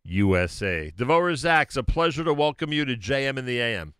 USA. Devorah Zaks, a pleasure to welcome you to JM in the AM.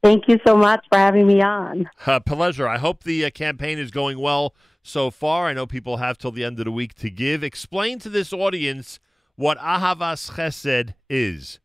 Thank you so much for having me on. Uh, pleasure. I hope the uh, campaign is going well so far. I know people have till the end of the week to give. Explain to this audience what Ahavas Chesed is.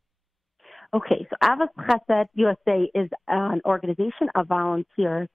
Okay, so Ahavas Chesed USA is an organization of volunteers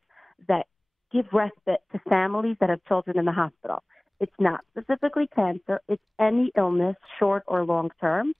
that give respite to families that have children in the hospital. It's not specifically cancer, it's any illness, short or long term.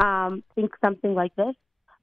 Um, think something like this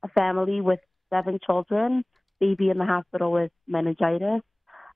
a family with seven children, baby in the hospital with meningitis,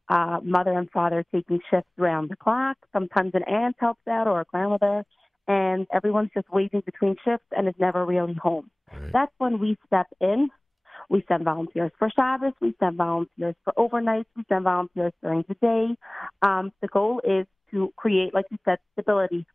uh, mother and father taking shifts around the clock. Sometimes an aunt helps out or a grandmother, and everyone's just waiting between shifts and is never really home. That's when we step in. We send volunteers for Shabbos. We send volunteers for overnights. We send volunteers during the day. Um, the goal is to create, like you said, stability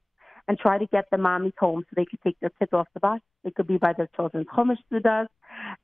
and try to get the mommies home so they could take their kids off the bus. They could be by their children's chumash.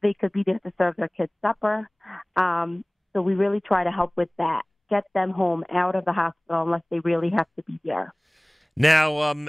They could be there to serve their kids supper. Um, so we really try to help with that. Get them home out of the hospital unless they really have to be there. Now, um,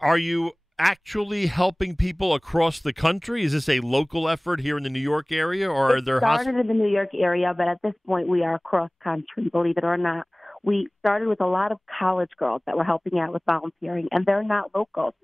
are you actually helping people across the country? Is this a local effort here in the New York area, or are there started hosp- in the New York area, but at this point we are cross country, believe it or not. We started with a lot of college girls that were helping out with volunteering, and they're not locals.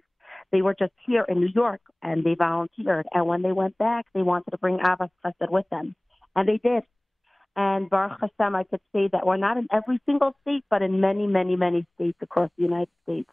They were just here in New York, and they volunteered. And when they went back, they wanted to bring Ahavas Chesed with them, and they did. And Baruch Hashem, I could say that we're not in every single state, but in many, many, many states across the United States.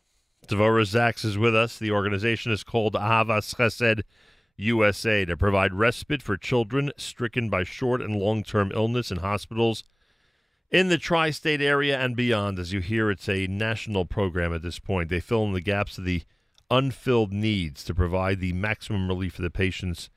Devorah Zaks is with us. The organization is called Ahavas Chesed USA to provide respite for children stricken by short and long term illness in hospitals in the tri state area and beyond. As you hear, it's a national program at this point. They fill in the gaps of the unfilled needs to provide the maximum relief for the patients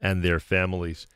and their families.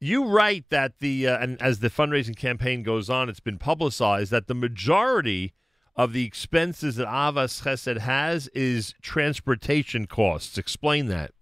You write that the, uh, and as the fundraising campaign goes on, it's been publicized that the majority of the expenses that Ahavas Chesed has is transportation costs. Explain that.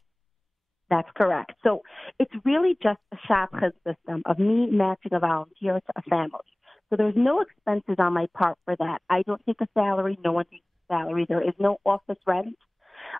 That's correct. So it's really just a shapchez system of me matching a volunteer to a family. So there's no expenses on my part for that. I don't take a salary. No one takes a salary. There is no office rent.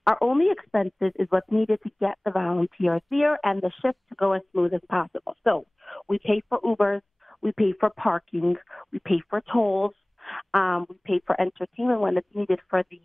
Our only expenses is what's needed to get the volunteers there and the shift to go as smooth as possible. So we pay for Ubers, we pay for parking, we pay for tolls, um, we pay for entertainment when it's needed for the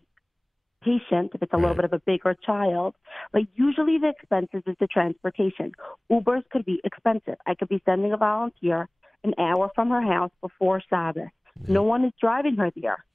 patient if it's a little bit of a bigger child. But usually the expenses is the transportation. Ubers could be expensive. I could be sending a volunteer an hour from her house before Sabbath. No one is driving her there.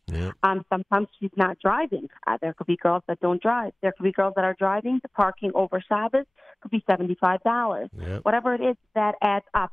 Um, sometimes she's not driving. Uh, there could be girls that don't drive. There could be girls that are driving. The parking over Sabbath could be seventy-five dollars. Yep. Whatever it is, that adds up,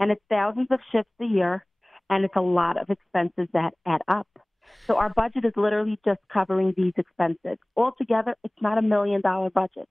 and it's thousands of shifts a year, and it's a lot of expenses that add up. So our budget is literally just covering these expenses. Altogether, it's not a million dollar budget.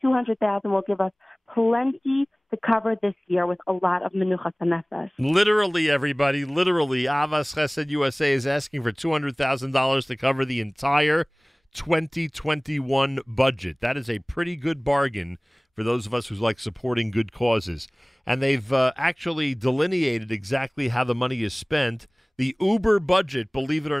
Two hundred thousand will give us plenty to cover this year with a lot of menuchas nefesh. Literally, everybody, literally, Ahavas Chesed USA is asking for $200,000 to cover the entire 2021 budget. That is a pretty good bargain for those of us who like supporting good causes. And they've uh, actually delineated exactly how the money is spent. The Uber budget, believe it or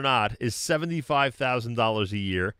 not, is $75,000 a year,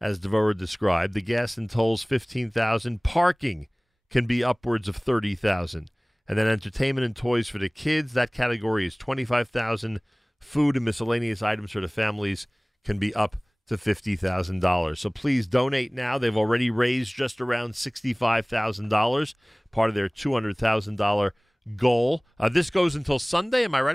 as Devorah described. The gas and tolls, 15000 Parking can be upwards of 30000 And then entertainment and toys for the kids, that category is 25000 Food and miscellaneous items for the families can be up to $50,000. So please donate now. They've already raised just around $65,000, part of their $200,000 goal. Uh, this goes until Sunday. Am I right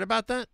about that?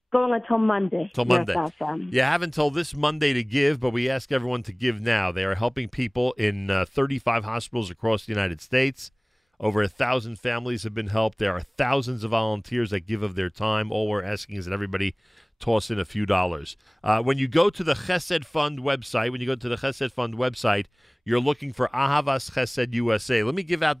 Going until Monday. Till Yes, Monday. Hashem. You have until this Monday to give, but we ask everyone to give now. They are helping people in uh, 35 hospitals across the United States. Over a thousand families have been helped. There are thousands of volunteers that give of their time. All we're asking is that everybody toss in a few dollars. Uh, when you go to the Chesed Fund website, when you go to the Chesed Fund website, you're looking for Ahavas Chesed USA. Let me give out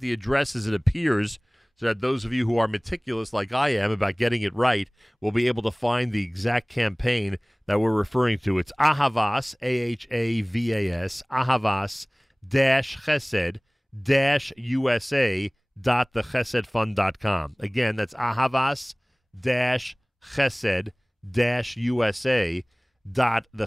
the address as it appears so that those of you who are meticulous like I am about getting it right will be able to find the exact campaign that we're referring to. It's Ahavas, A H A V A S, Ahavas dash Chesed dash USA dot the Chesed Fund dot com. Again, that's Ahavas dash Chesed dash USA dot the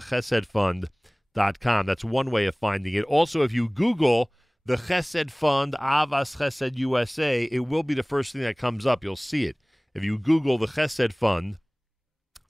chesed.com. That's one way of finding it. Also, if you Google the Chesed Fund, Ahavas Chesed USA, it will be the first thing that comes up. You'll see it. If you Google the Chesed Fund,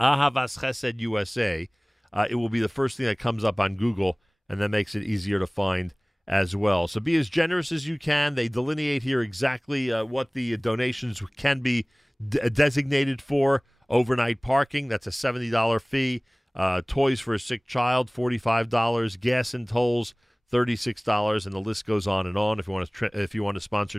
Ahavas Chesed USA, uh, it will be the first thing that comes up on Google, and that makes it easier to find as well. So be as generous as you can. They delineate here exactly uh, what the donations can be d- designated for. Overnight parking, that's a $70 fee. Uh, toys for a sick child, $45. Gas and tolls, $36. And the list goes on and on. If you want to, tra- if you want to sponsor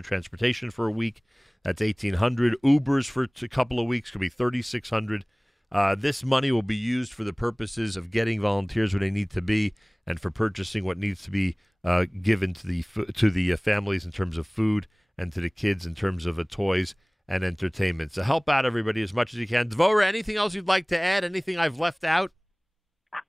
transportation for a week, that's 1800 Ubers for a couple of weeks could be 3600 uh, This money will be used for the purposes of getting volunteers where they need to be and for purchasing what needs to be uh, given to the to the uh, families in terms of food and to the kids in terms of uh, toys and entertainment. So help out everybody as much as you can. Dvora, anything else you'd like to add? Anything I've left out?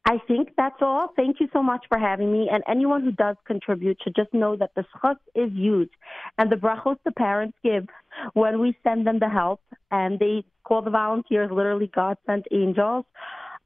I think that's all. Thank you so much for having me. And anyone who does contribute should just know that the schus is huge. And the brachos the parents give when we send them the help and they call the volunteers literally God sent angels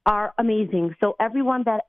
are amazing. So everyone that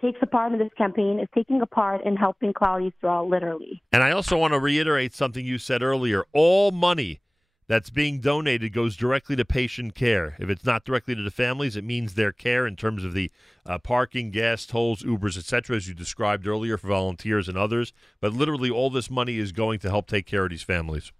takes a part in this campaign is taking a part in helping Klal Yisrael, literally. And I also want to reiterate something you said earlier. All money that's being donated goes directly to patient care. If it's not directly to the families, it means their care in terms of the uh, parking, gas, tolls, Ubers, etc., as you described earlier for volunteers and others. But literally, all this money is going to help take care of these families.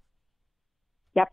Yep.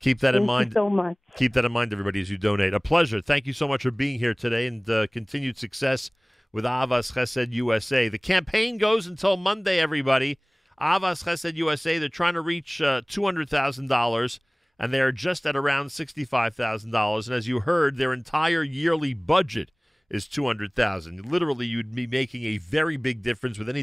Keep that Thank in you mind. so much. Keep that in mind, everybody, as you donate. A pleasure. Thank you so much for being here today, and uh, continued success with Ahavas Chesed USA. The campaign goes until Monday, everybody. Ahavas Chesed USA, they're trying to reach uh, $200,000, and they're just at around $65,000. And as you heard, their entire yearly budget is 200000 Literally, you'd be making a very big difference with any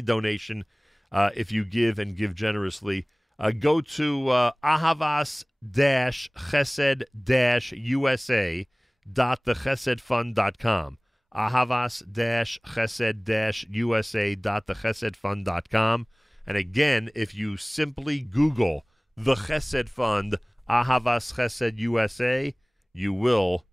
donation uh, if you give and give generously. Uh, go to uh, ahavas-chesed-usa dot thechesedfund.com ahavas-chesed-usa dot thechesedfund.com and again, if you simply Google the Chesed Fund, Ahavas Chesed USA, you will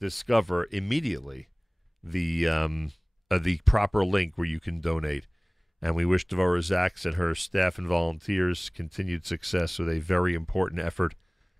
discover immediately the um, uh, the proper link where you can donate. And we wish Devorah Zaks and her staff and volunteers continued success with a very important effort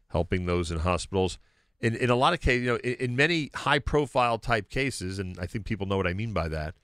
helping those in hospitals. In, in a lot of cases, you know, in, in many high profile type cases, and I think people know what I mean by that,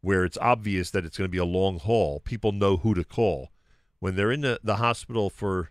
where it's obvious that it's going to be a long haul, people know who to call. When they're in the, the hospital for,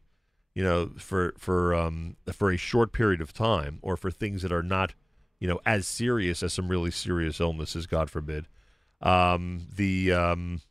you know, for for um, for a short period of time, or for things that are not, you know, as serious as some really serious illnesses, God forbid, um, the, um,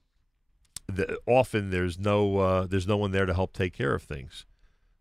the often there's no uh, there's no one there to help take care of things,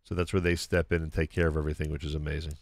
so that's where they step in and take care of everything, which is amazing.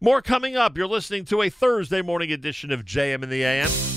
More coming up. You're listening to a Thursday morning edition of JM in the AM.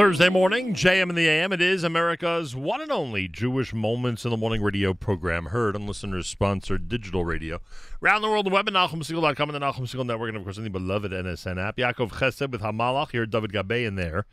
Thursday morning, JM in the AM. It is America's one and only Jewish Moments in the Morning radio program, heard on listeners sponsored digital radio. Around the world, the web at NachumSegal.com and the Nachum Segal Network, and of course, in the beloved NSN app. Yaakov Chesed with Hamalach, here David Gabe in there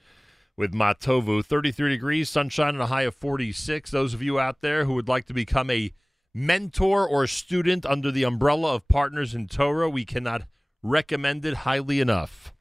with Matovu. 33 degrees, sunshine, and a high of 46. Those of you out there who would like to become a mentor or student under the umbrella of Partners in Torah, we cannot recommend it highly enough.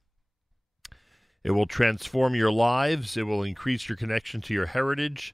It will transform your lives. It will increase your connection to your heritage.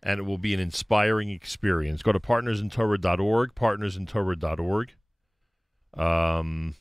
And it will be an inspiring experience. Go to partnersintorah.org, partnersintorah.org. Um,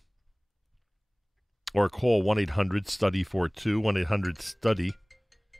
or call 1 800 study 42, 1 800 study,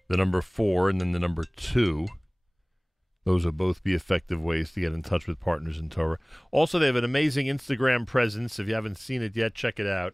the number 4, and then the number 2. Those will both be effective ways to get in touch with Partners in Torah. Also, they have an amazing Instagram presence. If you haven't seen it yet, check it out.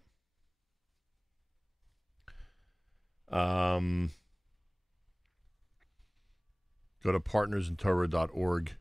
Um, go to partnersintorah.org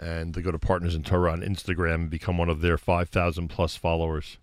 and to go to Partners in Torah on Instagram and become one of their 5,000 plus followers.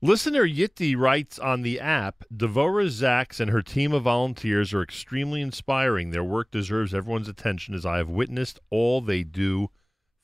Listener Yitti writes on the app Devora Zaks and her team of volunteers are extremely inspiring. Their work deserves everyone's attention as I have witnessed all they do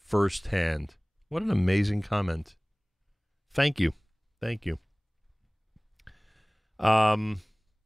firsthand. What an amazing comment. Thank you. Thank you. Um,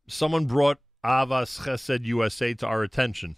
someone brought Ahavas Chesed USA to our attention.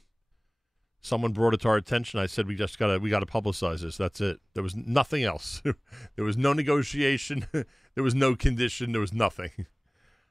Someone brought it to our attention. I said we just gotta we gotta publicize this. That's it. There was nothing else. there was no negotiation. there was no condition. There was nothing.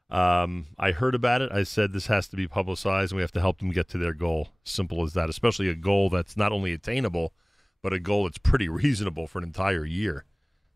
Um, I heard about it. I said this has to be publicized, and we have to help them get to their goal. Simple as that. Especially a goal that's not only attainable, but a goal that's pretty reasonable for an entire year.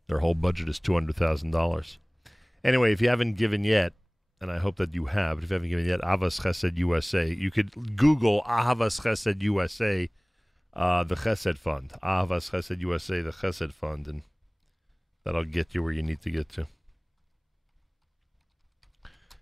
Their whole budget is two hundred thousand dollars. Anyway, if you haven't given yet, and I hope that you have. But if you haven't given it yet, Ahavas Chesed USA. You could Google Ahavas Chesed USA, uh, the Chesed Fund. Ahavas Chesed USA, the Chesed Fund, and that'll get you where you need to get to.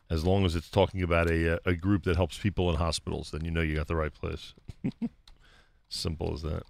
As long as it's talking about a uh, a group that helps people in hospitals, then you know you got the right place. Simple as that.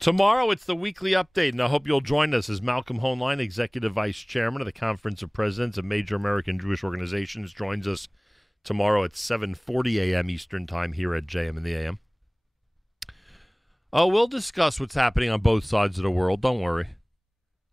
Tomorrow, it's the weekly update, and I hope you'll join us as Malcolm Hoenlein, Executive Vice Chairman of the Conference of Presidents of Major American Jewish Organizations, joins us tomorrow at 7.40 a.m. Eastern Time here at JM in the AM. Oh, we'll discuss what's happening on both sides of the world. Don't worry.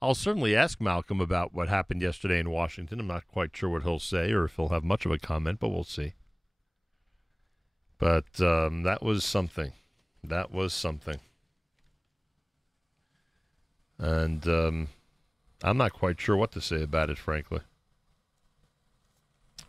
I'll certainly ask Malcolm about what happened yesterday in Washington. I'm not quite sure what he'll say or if he'll have much of a comment, but we'll see. But um, that was something. That was something. And um, I'm not quite sure what to say about it, frankly.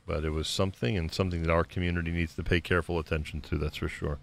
But it was something and something that our community needs to pay careful attention to, that's for sure.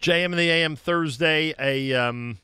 JM and the AM Thursday, a um,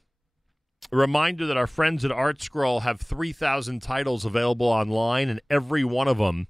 reminder that our friends at ArtScroll have 3,000 titles available online, and every one of them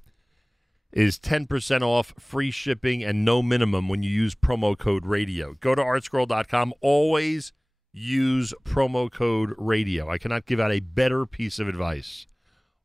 is 10% off, free shipping, and no minimum when you use promo code radio. Go to artscroll.com. Always use promo code radio. I cannot give out a better piece of advice.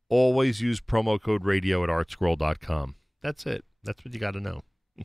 Always use promo code radio at artscroll.com. That's it. That's what you got to know.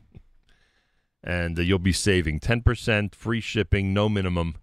and uh, you'll be saving 10% free shipping, no minimum.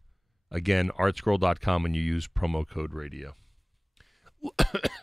Again, artscroll.com when you use promo code radio.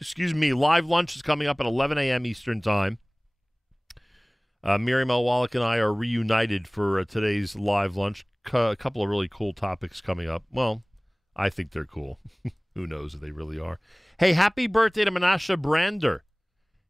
Excuse me. Live lunch is coming up at 11 a.m. Eastern Time. Uh, Miriam L. Wallach and I are reunited for uh, today's live lunch. C- a couple of really cool topics coming up. Well, I think they're cool. Who knows if they really are. Hey, happy birthday to Menashe Brander.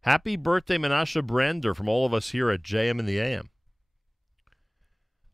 Happy birthday, Menashe Brander, from all of us here at JM in the AM.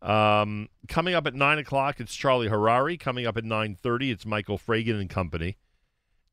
Um, coming up at 9 o'clock, it's Charlie Harary. Coming up at 9.30, it's Michael Fragin and Company.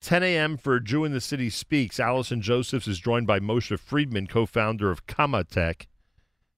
10 a.m. for Jew in the City Speaks. Allison Josephs is joined by Moshe Friedman, co-founder of KamaTech,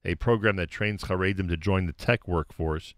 a program that trains Haredim to join the tech workforce.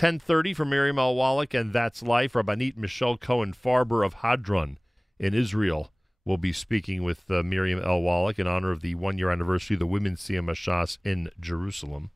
10.30 for Miriam L. Wallach and That's Life. Rabbanit Michelle Cohen Farber of Hadran in Israel will be speaking with uh, Miriam L. Wallach in honor of the one-year anniversary of the Women's Hashas in Jerusalem.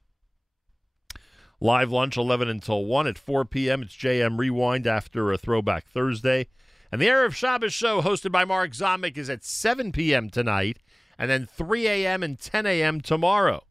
Live lunch 11 until 1 at 4 p.m. It's JM Rewind after a Throwback Thursday. And the Erev Shabbos show, hosted by Mark Zomick, is at 7 p.m. tonight, and then 3 a.m. and 10 a.m. tomorrow.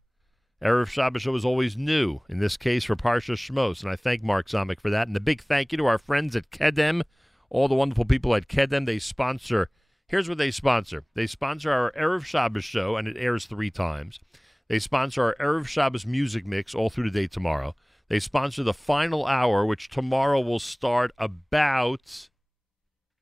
Erev Shabbos show is always new, in this case for Parsha Shmos, and I thank Mark Zomick for that. And a big thank you to our friends at Kedem, all the wonderful people at Kedem. They sponsor Here's what they sponsor. They sponsor our Erev Shabbos show, and it airs three times. They sponsor our Erev Shabbos music mix all through the day tomorrow. They sponsor the final hour, which tomorrow will start about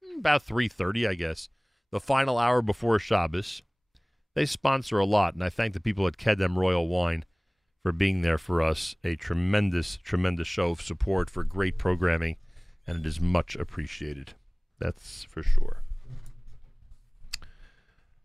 hmm, about 3.30, I guess. The final hour before Shabbos. They sponsor a lot, and I thank the people at Kedem Royal Wine for being there for us. A tremendous, tremendous show of support for great programming, and it is much appreciated. That's for sure.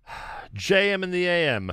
JM and the AM.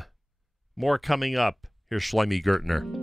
More coming up. Here's Shlomi Gertner.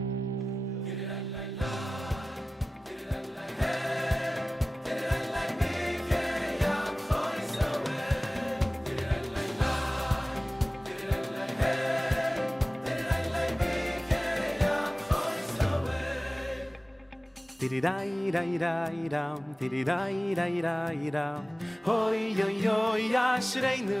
Tiri dai dai dai da, tiri dai dai dai da. Hoi yo yo ya shreinu.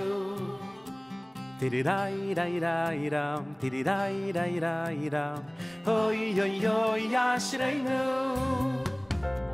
Tiri dai dai dai da, tiri dai dai dai da. Hoi yo yo ya shreinu.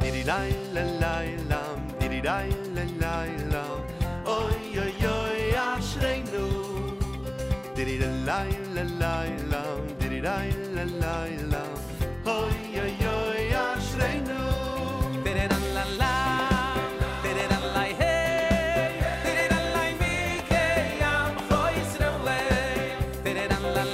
Tiri dai la la la, tiri dai la la la. Hoi yo yo ya shreinu. Tiri la la la, tiri dai la la la. Hoi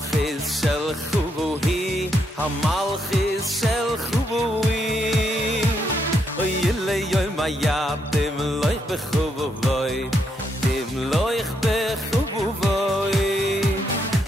malchis shel khubui ha malchis shel khubui oy le yoy mayab dem loy khubui dem loy khubui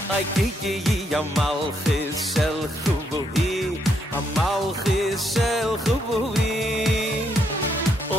ay kike yi ha malchis shel khubui ha malchis shel khubui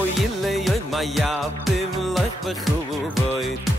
oy le yoy mayab dem loy khubui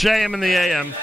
JM in the AM.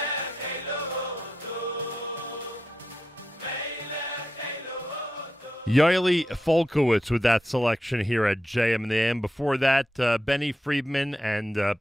Yoeli Folkowitz with that selection here at JM in the AM. Before that, uh, Benny Friedman and uh,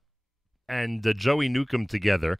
and uh, Joey Newcomb together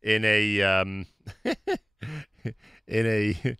in a um, in a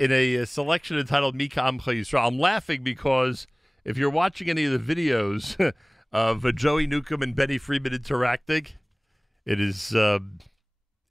in a selection entitled Mikam Yisrael. I'm laughing because if you're watching any of the videos of uh, Joey Newcomb and Benny Friedman interacting, it is uh,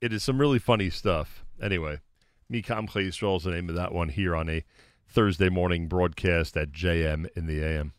it is some really funny stuff. Anyway, Mika Amcha Yisrael is the name of that one here on a Thursday morning broadcast at JM in the AM.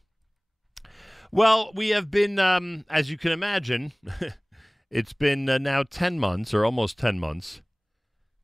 Well, we have been, um, as you can imagine, it's been uh, now 10 months or almost 10 months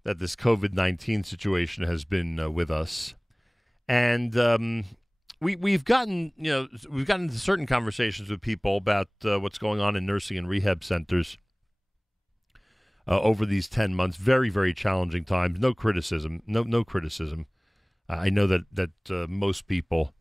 that this COVID 19 situation has been uh, with us. And um, we, we've gotten, you know, we've gotten into certain conversations with people about uh, what's going on in nursing and rehab centers uh, over these 10 months. Very, very challenging times. No criticism. No, no criticism. I know that, that uh, most people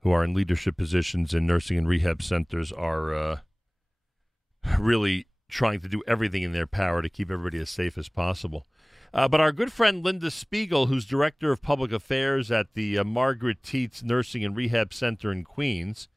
who are in leadership positions in nursing and rehab centers are uh, really trying to do everything in their power to keep everybody as safe as possible. Uh, but our good friend Linda Spiegel, who's director of public affairs at the uh, Margaret Tietz Nursing and Rehab Center in Queens,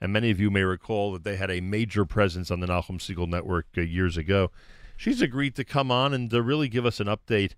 and many of you may recall that they had a major presence on the Nachum Segal Network uh, years ago. She's agreed to come on and to really give us an update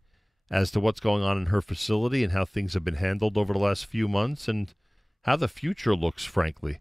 as to what's going on in her facility and how things have been handled over the last few months and how the future looks, frankly.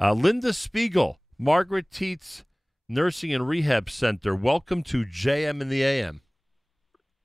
Uh, Linda Spiegel, Margaret Tietz Nursing and Rehab Center, welcome to JM in the AM.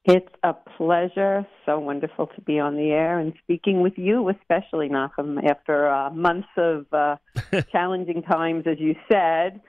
It's a pleasure. So wonderful to be on the air and speaking with you, especially Nachum. After uh, months of uh, challenging times, as you said,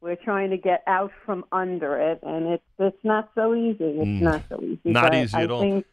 we're trying to get out from under it, and it's it's not so easy. It's Mm. not so easy. Not easy I at all. Think,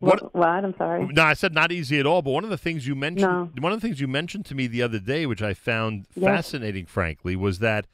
What- what? What? I'm sorry. No, I said not easy at all. But one of the things you mentioned, No. one of the things you mentioned to me the other day, which I found Yes. fascinating, frankly, was that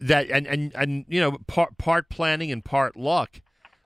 that and and and you know part part planning and part luck.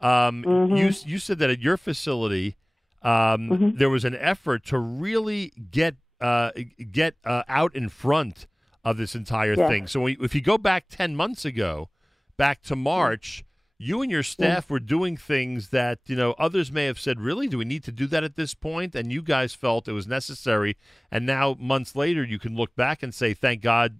Um, Mm-hmm. You you said that at your facility, um, Mm-hmm. there was an effort to really get uh, get uh, out in front of this entire Yes. thing. So if you go back ten months ago, back to March. You and your staff were doing things that you know others may have said, "Really, do we need to do that at this point?" And you guys felt it was necessary. And now, months later, you can look back and say, "Thank God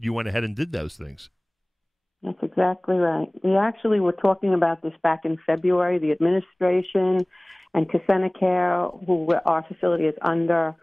you went ahead and did those things." That's exactly right. We actually were talking about this back in February. The administration and Casena Care, who our facility is under,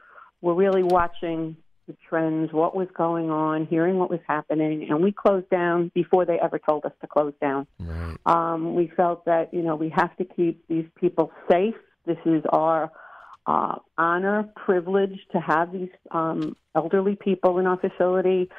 were really watching the trends, what was going on, hearing what was happening, and we closed down before they ever told us to close down. Right. Um, we felt that you know we have to keep these people safe. This is our uh, honor, privilege to have these um, elderly people in our facility,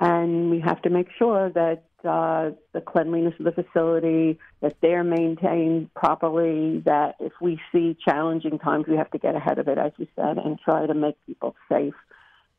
and we have to make sure that uh, the cleanliness of the facility, that they're maintained properly. That if we see challenging times, we have to get ahead of it, as you said, and try to make people safe.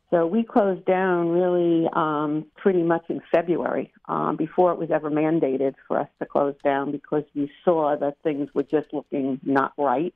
So we closed down really um, pretty much in February, um, before it was ever mandated for us to close down, because we saw that things were just looking not right.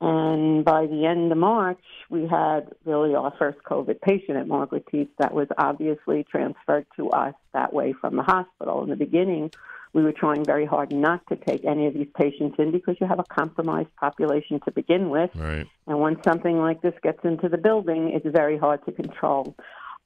And by the end of March, we had really our first COVID patient at Margaret Tietz that was obviously transferred to us that way from the hospital. In the beginning, we were trying very hard not to take any of these patients in because you have a compromised population to begin with. Right. And when something like this gets into the building, it's very hard to control.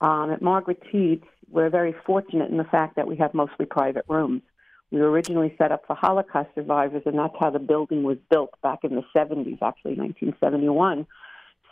Um, at Margaret Tietz, we're very fortunate in the fact that we have mostly private rooms. We were originally set up for Holocaust survivors, and that's how the building was built back in the 70s, actually 1971.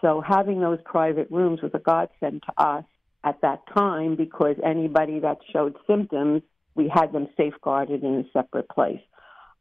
So having those private rooms was a godsend to us at that time because anybody that showed symptoms, we had them safeguarded in a separate place.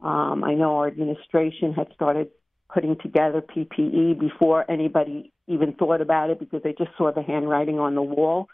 Um, I know our administration had started putting together PPE before anybody even thought about it because they just saw the handwriting on the wall.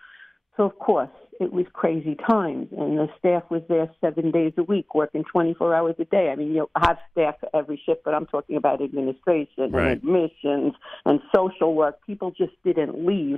So, of course, it was crazy times, and the staff was there seven days a week, working 24 hours a day. I mean, you have staff for every shift, but I'm talking about administration Right. and admissions and social work. People just didn't leave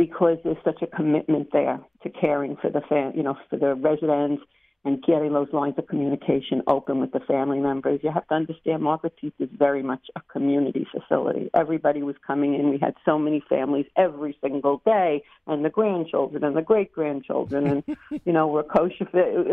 because there's such a commitment there to caring for the fam- you know, for the residents and getting those lines of communication open with the family members. You have to understand Margaret Tietz is very much a community facility. Everybody was coming in. We had so many families every single day, and the grandchildren and the great grandchildren, and you know, we're kosher.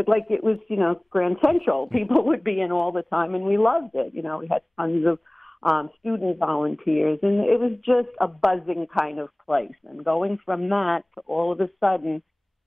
Like it was, you know, Grand Central. People would be in all the time, and we loved it. You know, we had tons of um, student volunteers, and it was just a buzzing kind of place. And going from that to all of a sudden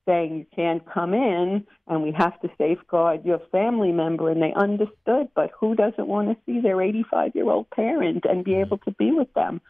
saying you can't come in and we have to safeguard your family member, and they understood, but who doesn't want to see their 85 year old parent and be able to be with them?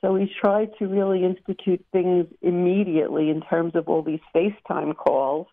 So we tried to really institute things immediately in terms of all these FaceTime calls.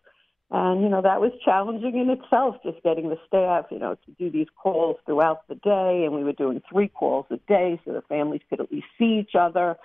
And, you know, that was challenging in itself, just getting the staff, you know, to do these calls throughout the day. And we were doing three calls a day so the families could at least see each other.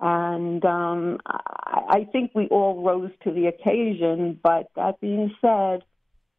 And um, I, I think we all rose to the occasion. But that being said,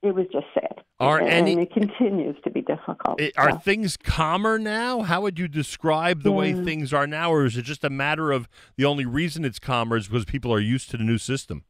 it was just sad. Are and any- it continues to be difficult. I- Are Yeah. things calmer now? How would you describe the way things are now, or is it just a matter of the only reason it's calmer is because people are used to the new system?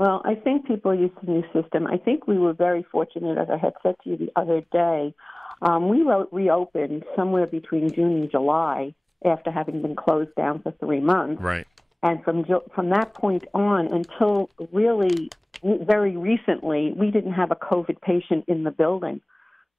Well, I think people used the new system. I think we were very fortunate, as I had said to you the other day. Um, we wrote, reopened somewhere between June and July after having been closed down for three months. Right. And from from that point on until really very recently, we didn't have a COVID patient in the building.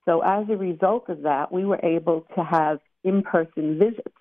So as a result of that, we were able to have in-person visits.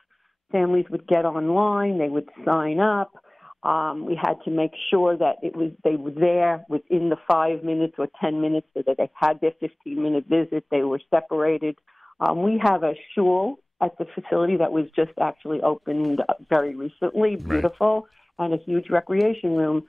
Families would get online, they would sign up. Um, we had to make sure that it was they were there within the five minutes or ten minutes, so that they had their 15-minute visit. They were separated. Um, we have a shul at the facility that was just actually opened very recently, beautiful, and a huge recreation room.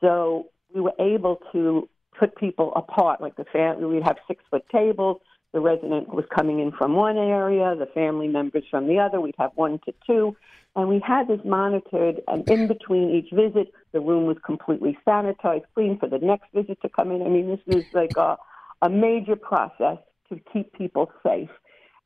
So we were able to put people apart. Like the family, we'd have six foot tables. The resident was coming in from one area, the family members from the other. We'd have one to two. And we had this monitored, and in between each visit, the room was completely sanitized, clean for the next visit to come in. I mean, this was like a, a major process to keep people safe.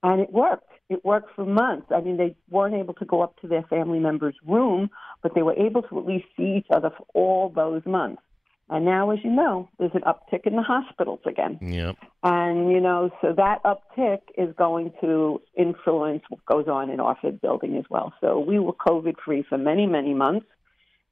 And it worked. It worked for months. I mean, they weren't able to go up to their family member's room, but they were able to at least see each other for all those months. And now, as you know, there's an uptick in the hospitals again. Yep. And, you know, so that uptick is going to influence what goes on in our Fed building as well. So we were COVID free for many, many months.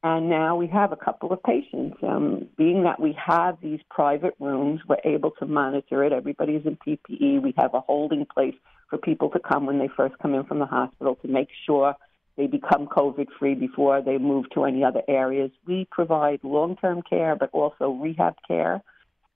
And now we have a couple of patients. Um, being that we have these private rooms, we're able to monitor it. Everybody's in PPE. We have a holding place for people to come when they first come in from the hospital to make sure they become COVID free before they move to any other areas. We provide long term care, but also rehab care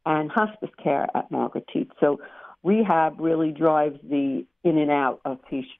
and hospice care at Margaret. So rehab really drives the in and out of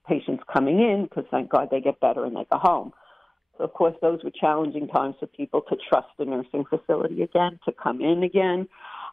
patients coming in because thank God they get better and they go home. So of course those were challenging times for people to trust the nursing facility again, to come in again.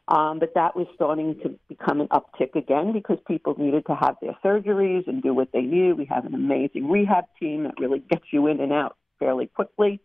Um, but that was starting to become an uptick again because people needed to have their surgeries and do what they needed. We have an amazing rehab team that really gets you in and out fairly quickly.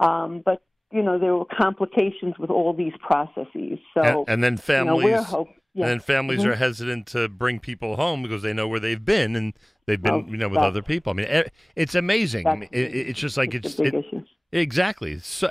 Um, but you know there were complications with all these processes. So and, and then you know, families, hope- yeah. and then families Mhm. are hesitant to bring people home because they know where they've been and they've been, Oh, you know, with other people. I mean, it's amazing. I mean, it, it's just like it's, big it- exactly. So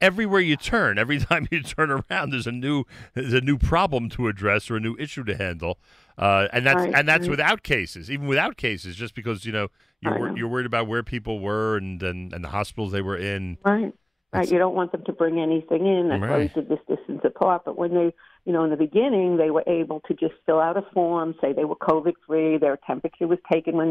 everywhere you turn, every time you turn around, there's a new there's a new problem to address or a new issue to handle, uh, and that's Right, and that's right. without cases, even without cases, just because you know you're know. you're worried about where people were and and, and the hospitals they were in. Right. Right. You don't want them to bring anything in. That's why we Right. did this distance apart. But when they, you know, in the beginning, they were able to just fill out a form, say they were COVID free, their temperature was taken when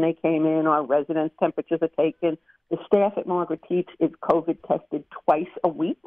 they came in, our residents' temperatures are taken. The staff at Margaret Tietz is COVID tested twice a week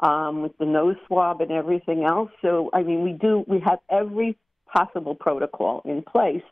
um, with the nose swab and everything else. So, I mean, we do, we have every possible protocol in place.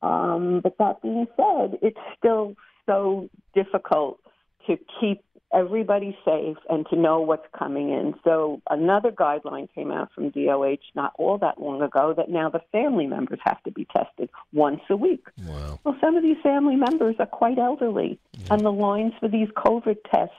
Um, but that being said, it's still so difficult to keep everybody safe and to know what's coming in. So another guideline came out from DOH not all that long ago that now the family members have to be tested once a week. Wow. Well, some of these family members are quite elderly, and the lines for these COVID tests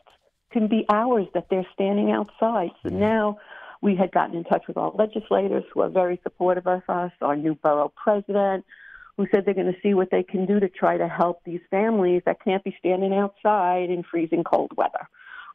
can be hours that they're standing outside. So now we had gotten in touch with our legislators who are very supportive of us, our new borough president, who said they're going to see what they can do to try to help these families that can't be standing outside in freezing cold weather.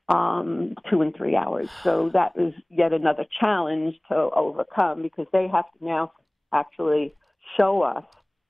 um, two and three hours. So that is yet another challenge to overcome because they have to now actually show us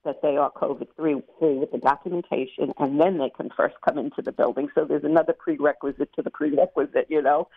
that they are COVID free with the documentation, and then they can first come into the building. So there's another prerequisite to the prerequisite, you know.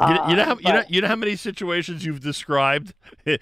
You, know- you know, Uh, how, you know, you know how many situations you've described in,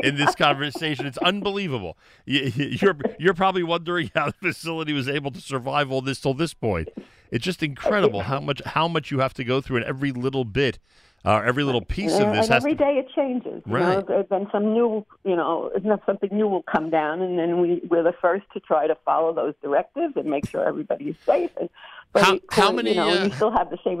in this conversation. It's unbelievable. You, you're you're probably wondering how the facility was able to survive all this till this point. It's just incredible how much how much you have to go through, and every little bit, uh, every little piece of and this has every to. day it changes. You Right. know, then some new, you know, something new will come down, and then we we're the first to try to follow those directives and make sure everybody is safe. And but How- it- how many, You know, uh, we still have the same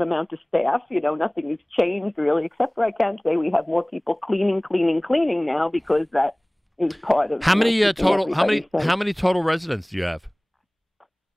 amount of staff. You know, nothing has changed really, except for I can say we have more people cleaning, cleaning, cleaning now because that is part of. How many uh, total? How many? safe. How many total residents do you have?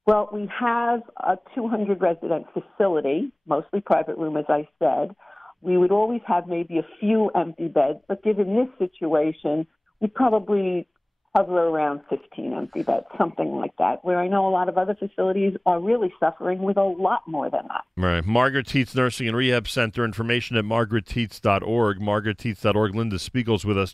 Well, we have a 200 resident facility, mostly private room, as I said. We would always have maybe a few empty beds, but given this situation, we probably hover around 15 empty beds, something like that. Where I know a lot of other facilities are really suffering with a lot more than that. Right. Margaret Tietz Nursing and Rehab Center. Information at margarettietz.org. Margarettietz.org. Linda Spiegel's with us,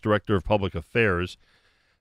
Director of Public Affairs,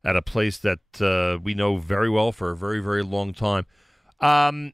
at a place that uh, we know very well for a very, very long time. Um,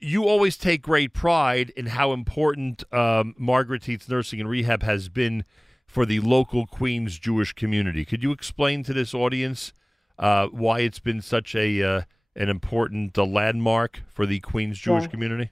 you always take great pride in how important um, Margaret Nursing and Rehab has been for the local Queens Jewish community. Could you explain to this audience uh, why it's been such a uh, an important uh, landmark for the Queens Jewish Yeah. community?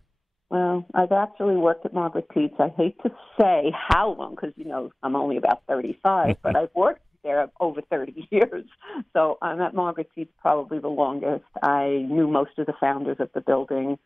Well, I've actually worked at Margaret Tietz. I hate to say how long because you know I'm only about 35, but I've worked there over 30 years. So I'm at Margaret Tietz probably the longest. I knew most of the founders of the building,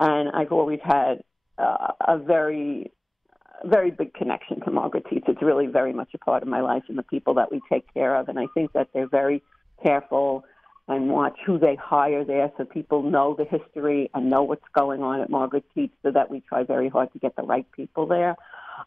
and I've always had uh, a very very big connection to Margaret Tietz. It's really very much a part of my life and the people that we take care of. And I think that they're very careful and watch who they hire there so people know the history and know what's going on at Margaret Tietz so that we try very hard to get the right people there.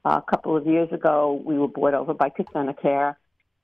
Uh, a couple of years ago, we were bought over by Care,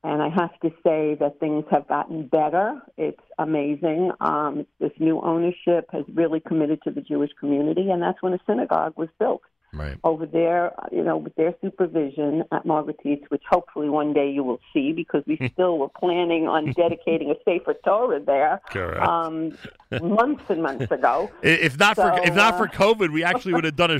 and I have to say that things have gotten better. It's amazing. Um, this new ownership has really committed to the Jewish community, and that's when a synagogue was built Right. over there, you know, with their supervision at Margaret Tietz, which hopefully one day you will see because we still were planning on dedicating a sefer Torah there um, months and months ago. If not for if not uh, for COVID, we actually would have done a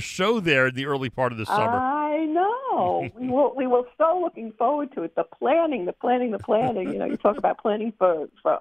show there in the early part of the summer. I know. we were we were so looking forward to it. The planning, the planning, the planning. You know, you talk about planning for for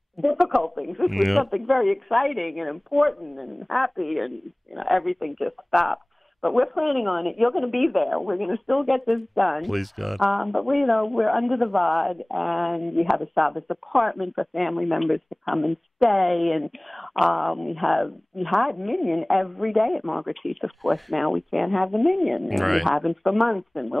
difficult things. This was something very exciting and important and happy, and you know everything just stopped. But we're planning on it. You're going to be there. We're going to still get this done. Please God. Um, but we, you know, we're under the Vaad, and we have a Shabbos apartment for family members to come and stay, and um, we have we had minyan every day at Margaret. Of course, now we can't have the minyan, and Right. we haven't for months, and we're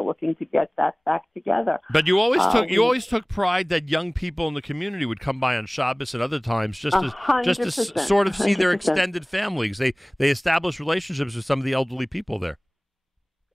looking to get that back together. But you always Uh, took you always took pride that young people in the community would come by on Shabbos and other times just to just to sort of see their extended families. They they establish relationships with some of the elderly people there.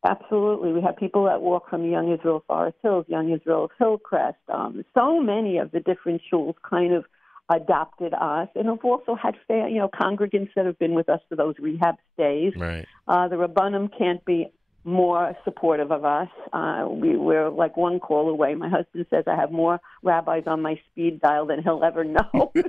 Absolutely. We have people that walk from Young Israel Forest Hills, Young Israel Hillcrest. Um, so many of the different schools kind of adopted us, and have also had fa- you know congregants that have been with us for those rehab stays. Right. Uh, the Rabbanim can't be more supportive of us. Uh, we, we're like one call away. My husband says I have more rabbis on my speed dial than he'll ever know.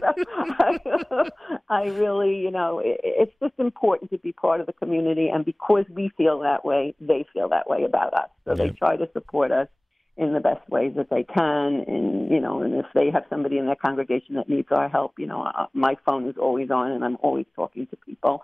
So, I really, you know, it, it's just important to be part of the community, and because we feel that way, they feel that way about us. So they try to support us in the best ways that they can, and you know, and if they have somebody in their congregation that needs our help, you know, uh, my phone is always on, and I'm always talking to people.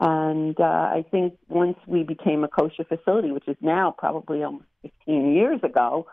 And uh, I think once we became a kosher facility, which is now probably almost 15 years ago,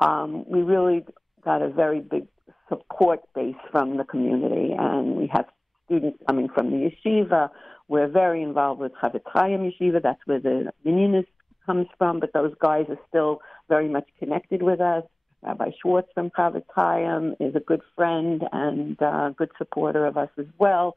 um, we really got a very big support base from the community. And we have students coming from the yeshiva. We're very involved with Chofetz Chaim Yeshiva. That's where the minyan is, comes from. But those guys are still very much connected with us. Rabbi Schwartz from Chofetz Chaim is a good friend and uh, good supporter of us as well.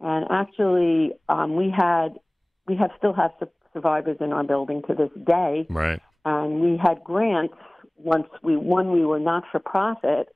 And actually, um, we had we have still have su- survivors in our building to this day. Right. And we had grants once we when we were not for profit,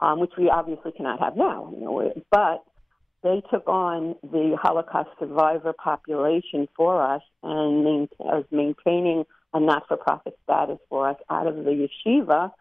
um, which we obviously cannot have now. You know, but they took on the Holocaust survivor population for us and main, was maintaining a not-for-profit status for us out of the yeshiva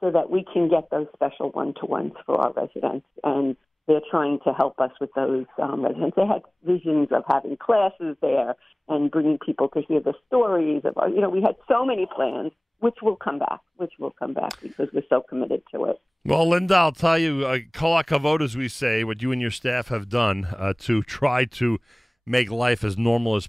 so that we can get those special one-to-ones for our residents. And they're trying to help us with those um, residents. They had visions of having classes there and bringing people to hear the stories of our, you know, we had so many plans, which will come back, which will come back because we're so committed to it. Well, Linda, I'll tell you, uh, kol hakavod, as we say, what you and your staff have done uh, to try to make life as normal as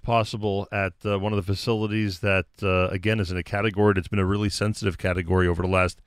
possible at uh, one of the facilities that, uh, again, is in a category that's been a really sensitive category over the last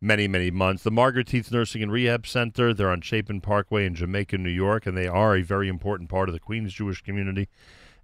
many, many months. The Margaret Tietz Nursing and Rehab Center, they're on Chapin Parkway in Jamaica, New York, and they are a very important part of the Queens Jewish community.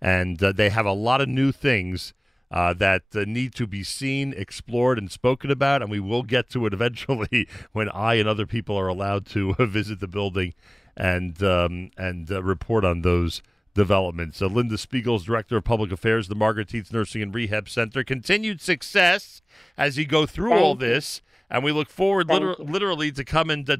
And uh, they have a lot of new things uh, that uh, need to be seen, explored, and spoken about. And we will get to it eventually when I and other people are allowed to visit the building and um, and uh, report on those developments. So Linda Spiegel's Director of Public Affairs, the Margaret Tietz Nursing and Rehab Center. Continued success as you go through all this. And we look forward liter- literally to come and uh,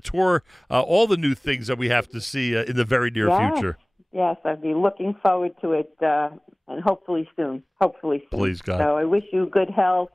tour uh, all the new things that we have to see uh, in the very near Yes. future. Yes, I'd be looking forward to it, uh, and hopefully soon. Hopefully soon. Please, God. So I wish you good health,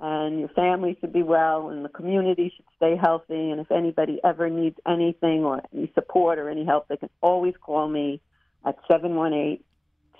and your family should be well, and the community should stay healthy. And if anybody ever needs anything or any support or any help, they can always call me at seven one eight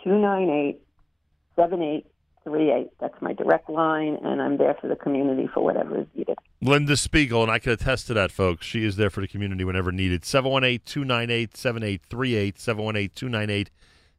two nine eight seven eight three eight. That's my direct line, and I'm there for the community for whatever is needed. Linda Spiegel, and I can attest to that, folks. She is there for the community whenever needed. 718 298 7838. 718 298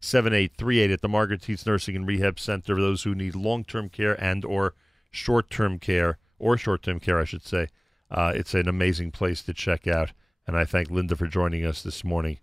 7838 at the Margaret Tietz Nursing and Rehab Center for those who need long term care and or short term care, or short term care, I should say. Uh, it's an amazing place to check out, and I thank Linda for joining us this morning.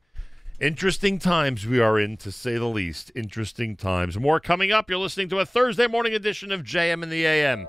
Interesting times we are in, to say the least. Interesting times. More coming up. You're listening to a Thursday morning edition of JM in the AM.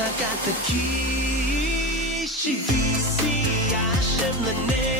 I got the key. She VC, I shim the name.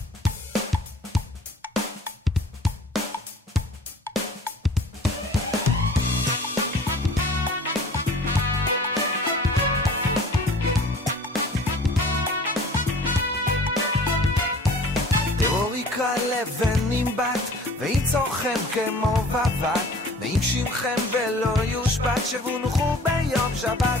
צורכם כמו בבת, נעים שמכם ולא יושבת, שבונחו ביום שבת.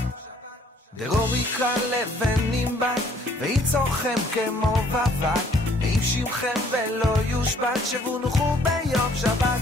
דרוריקה לבן נמבט, ואם צורכם כמו בבת, נעים שמכם ולא יושבת, שבונחו ביום שבת.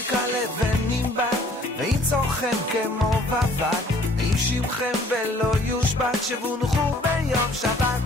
יקרא לבן נמבט ויצורכם כמו בבת. ואם שמכם ולא יושבת שבונחו ביום שבת.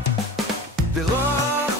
דרוך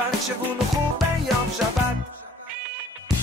בנק ונחו ביום שבת.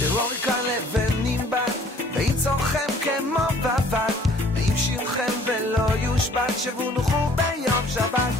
הרוריקה לבנים בת, ואם צורכם כמו בבת, ואם שירכם ולא יושבת, שונחו ביום שבת.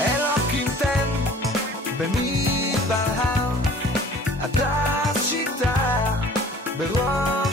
אלוקים תן במדבר, הדס שיטה ברוב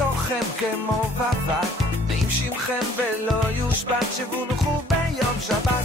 ויצורכם כמו בבת ואם שמכם ולא יושבת שבונחו ביום שבת.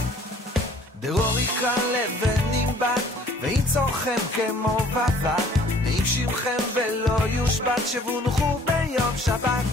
דרור יקרא לבן נמבט ויצורכם כמו בבת ואם שמכם ולא יושבת שבונחו ביום שבת.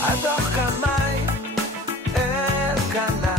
הדוח קמאי אל קנה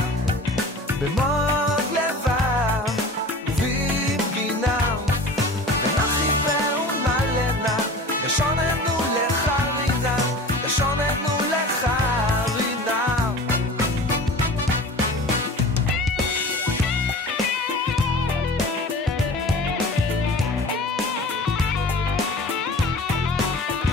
במוד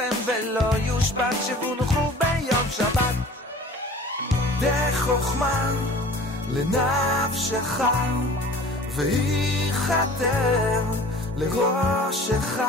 שמכם ולא יושבת שבונחו ביום שבת. דחוכמה לנפשך ויחתר לראשך.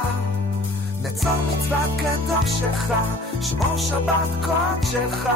נצור מצוות קדושך שמור שבת קודשך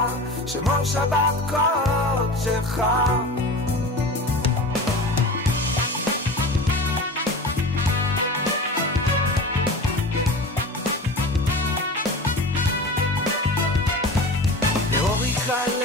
שמור שבת קודשך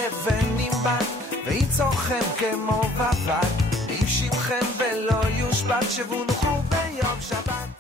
לבנים בת, ויצורכם כמו בבת, איש עמכם ולא יושבת, שבו נוחו ביום שבת.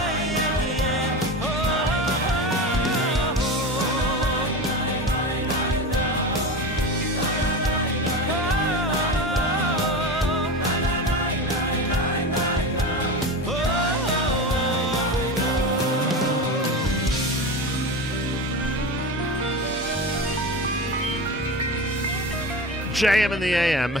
JM in the AM.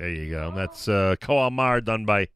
There you go. That's uh, Koamar done by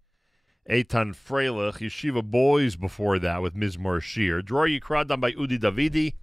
Eitan Freilich. Yeshiva Boys before that with Mizmor Shir. Dror Yikra done by Udi Davidi.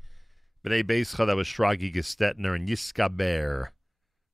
B'nai Beischa, that was Shragee Gestetner and Yiska Bear.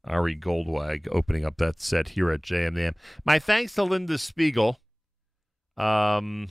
Ari Goldwag opening up that set here at JM the AM. My thanks to Linda Spiegel. Um,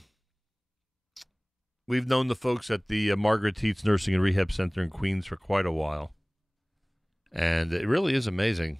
we've known the folks at the uh, Margaret Tietz Nursing and Rehab Center in Queens for quite a while. And it really is amazing.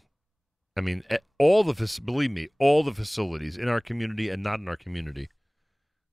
I mean, all the believe me, all the facilities in our community and not in our community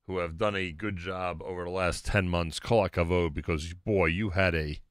who have done a good job over the last 10 months, kol hakavod, because boy, you had a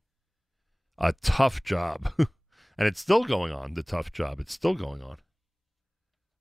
a tough job. and it's still going on, the tough job. It's still going on.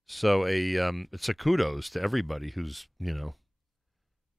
So a um it's a kudos to everybody who's, you know,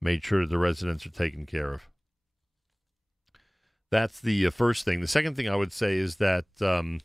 made sure the residents are taken care of. That's the uh, first thing. The second thing I would say is that um,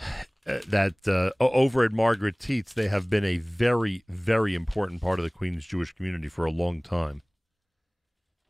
that uh, over at Margaret Tietz, they have been a very, very important part of the Queens Jewish community for a long time,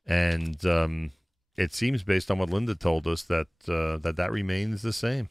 and um, it seems, based on what Linda told us, that uh, that that remains the same.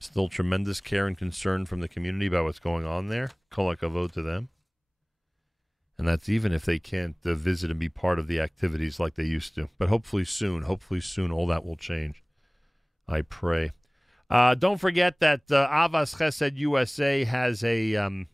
Still tremendous care and concern from the community about what's going on there. Hakavod to them. And that's even if they can't uh, visit and be part of the activities like they used to. But hopefully soon, hopefully soon, all that will change. I pray. Uh, don't forget that uh, Ahavas Chesed USA has a um,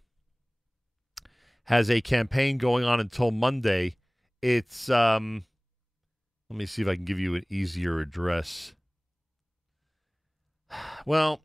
has a campaign going on until Monday. It's um, let me see if I can give you an easier address. Well,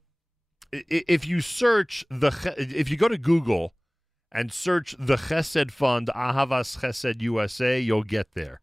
if you search the if you go to Google and search the Chesed Fund Ahavas Chesed USA, you'll get there.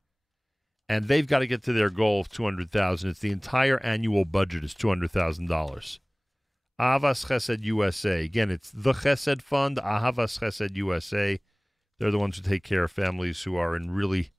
And they've got to get to their goal of two hundred thousand. It's the entire annual budget is two hundred thousand dollars. Ahavas Chesed USA. Again, it's the Chesed Fund Ahavas Chesed USA. They're the ones who take care of families who are in really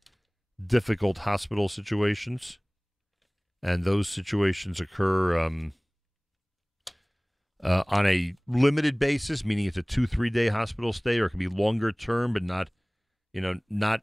difficult hospital situations, and those situations occur. Um, uh, on a limited basis, meaning it's a two, three day hospital stay, or it can be longer term, but not, you know, not.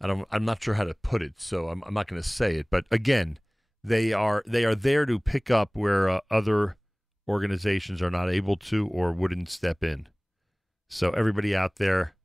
I don't. I'm not sure how to put it, so I'm, I'm not going to say it. But again, they are they are there to pick up where uh, other organizations are not able to or wouldn't step in. So everybody out there,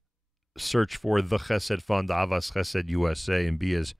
search for the Chesed Fund, Ahavas Chesed USA, and be as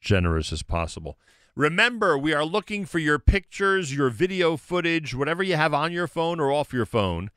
generous as possible. Remember, we are looking for your pictures, your video footage, whatever you have on your phone or off your phone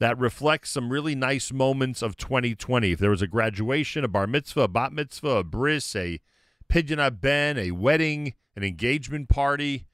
that reflects some really nice moments of 2020. If there was a graduation, a bar mitzvah, a bat mitzvah, a bris, a pidyon ben, a wedding, an engagement party,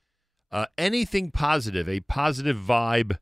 uh, anything positive, a positive vibe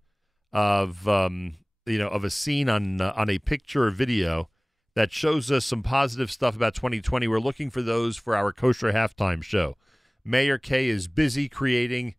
of um, you know of a scene on uh, on a picture or video that shows us some positive stuff about 2020. We're looking for those for our kosher halftime show. Meir Kay is busy creating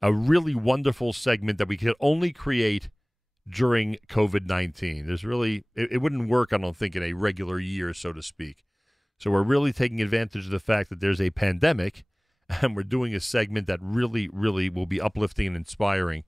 a really wonderful segment that we could only create during COVID 19. There's really, it, it wouldn't work, I don't think, in a regular year, so to speak. So we're really taking advantage of the fact that there's a pandemic and we're doing a segment that really, really will be uplifting and inspiring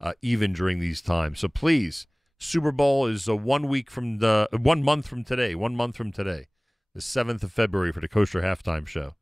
uh, even during these times. So please, Super Bowl is uh, one week from the, one month from today, one month from today, the 7th of February for the Kosher Halftime Show.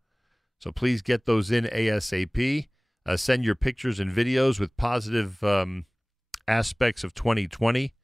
So please get those in ASAP. Uh, send your pictures and videos with positive um, aspects of 2020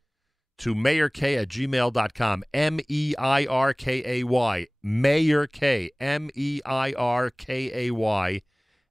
to meirkay at gmail.com. M E I R K A Y. Meir Kay. M E I R K A Y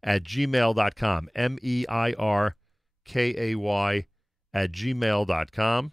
at gmail.com. M E I R K A Y at gmail.com.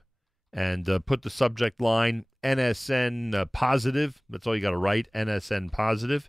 And uh, put the subject line NSN uh, positive. That's all you got to write. NSN positive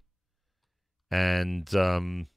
and um,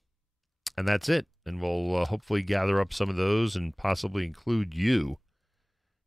and that's it. And we'll uh, hopefully gather up some of those and possibly include you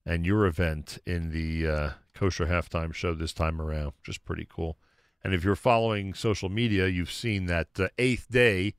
and your event in the uh, kosher halftime show this time around, which is pretty cool. And if you're following social media, you've seen that uh, Eighth Day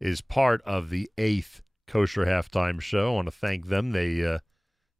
is part of the eighth kosher halftime show. I want to thank them. They uh,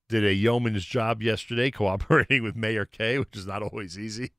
did a yeoman's job yesterday, cooperating with Meir Kay, which is not always easy.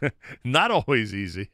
not always easy.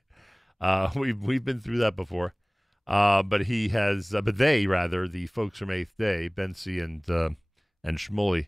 Uh, we've we've been through that before, uh, but he has, uh, but they rather the folks from Eighth Day, Bentzi and uh, and Shmuley,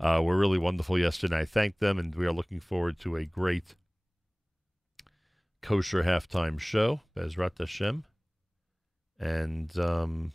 uh, were really wonderful yesterday. I thank them, and we are looking forward to a great kosher halftime show, Bezrat Hashem, and um,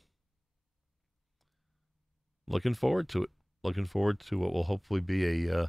looking forward to it. Looking forward to what will hopefully be a uh,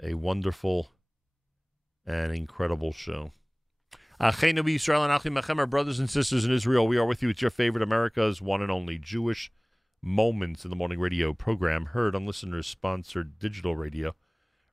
a wonderful and incredible show. Achenu Yisrael and Achim Machem, our brothers and sisters in Israel, we are with you. It's your favorite America's one and only Jewish Moments in the Morning radio program, heard on listeners-sponsored digital radio.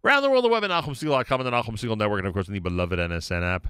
Around the world, the web at NachumSegal.com and the Nachum Segal Network, and of course, in the beloved NSN app.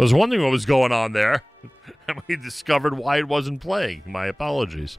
Was wondering what was going on there, and we discovered why it wasn't playing. My apologies.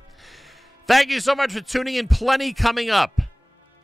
Thank you so much for tuning in. Plenty coming up.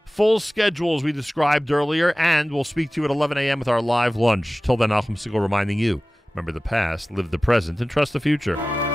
Full schedule as we described earlier, and we'll speak to you at 11 a.m. with our live lunch. Till then, Nachum Segal reminding you remember the past, live the present, and trust the future.